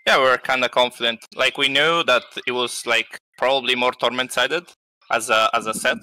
Yeah we are kind of confident. Like we knew that it was like probably more torment sided as a as a set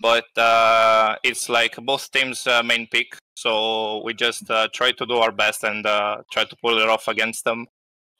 but uh, it's like both teams' uh, main pick. So we just uh, try to do our best and uh, try to pull it off against them,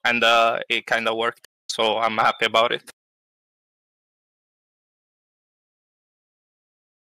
and uh, it kind of worked. So I'm happy about it.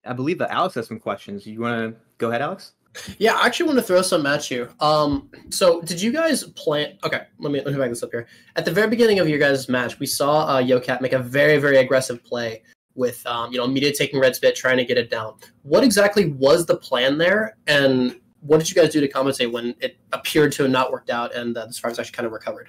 I believe that Alex has some questions. You want to go ahead, Alex? Yeah, I actually want to throw some at you. Um, so did you guys plan? Okay, let me let me back this up here. At the very beginning of your guys' match, we saw uh, Yokat make a very very aggressive play with um, you know media taking red spit trying to get it down. What exactly was the plan there? And what did you guys do to compensate when it appeared to have not worked out and uh, the Spartans actually kind of recovered?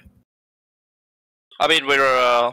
I mean we were uh,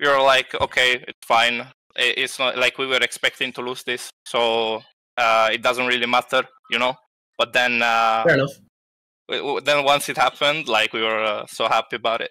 we were like okay it's fine. It's not like we were expecting to lose this so uh, it doesn't really matter you know? But then uh, fair enough. then once it happened like we were uh, so happy about it.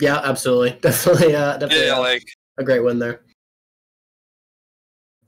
Yeah absolutely. Definitely uh definitely yeah, like a great win there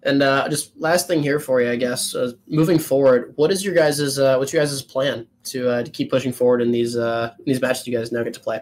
and uh, just last thing here for you, I guess, uh, moving forward, what is your guys's uh, what's your guys's plan to uh, to keep pushing forward in these uh, in these matches you guys now get to play?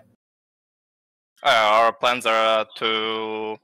Uh, our plans are to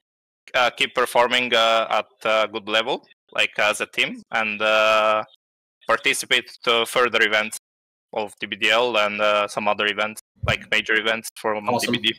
keep performing at a good level, like as a team, and participate to further events of DBDL and some other events, like major events from awesome. DBD.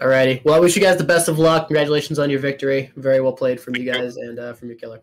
Alrighty. Well, I wish you guys the best of luck. Congratulations on your victory. Very well played from you guys and uh, from your killer.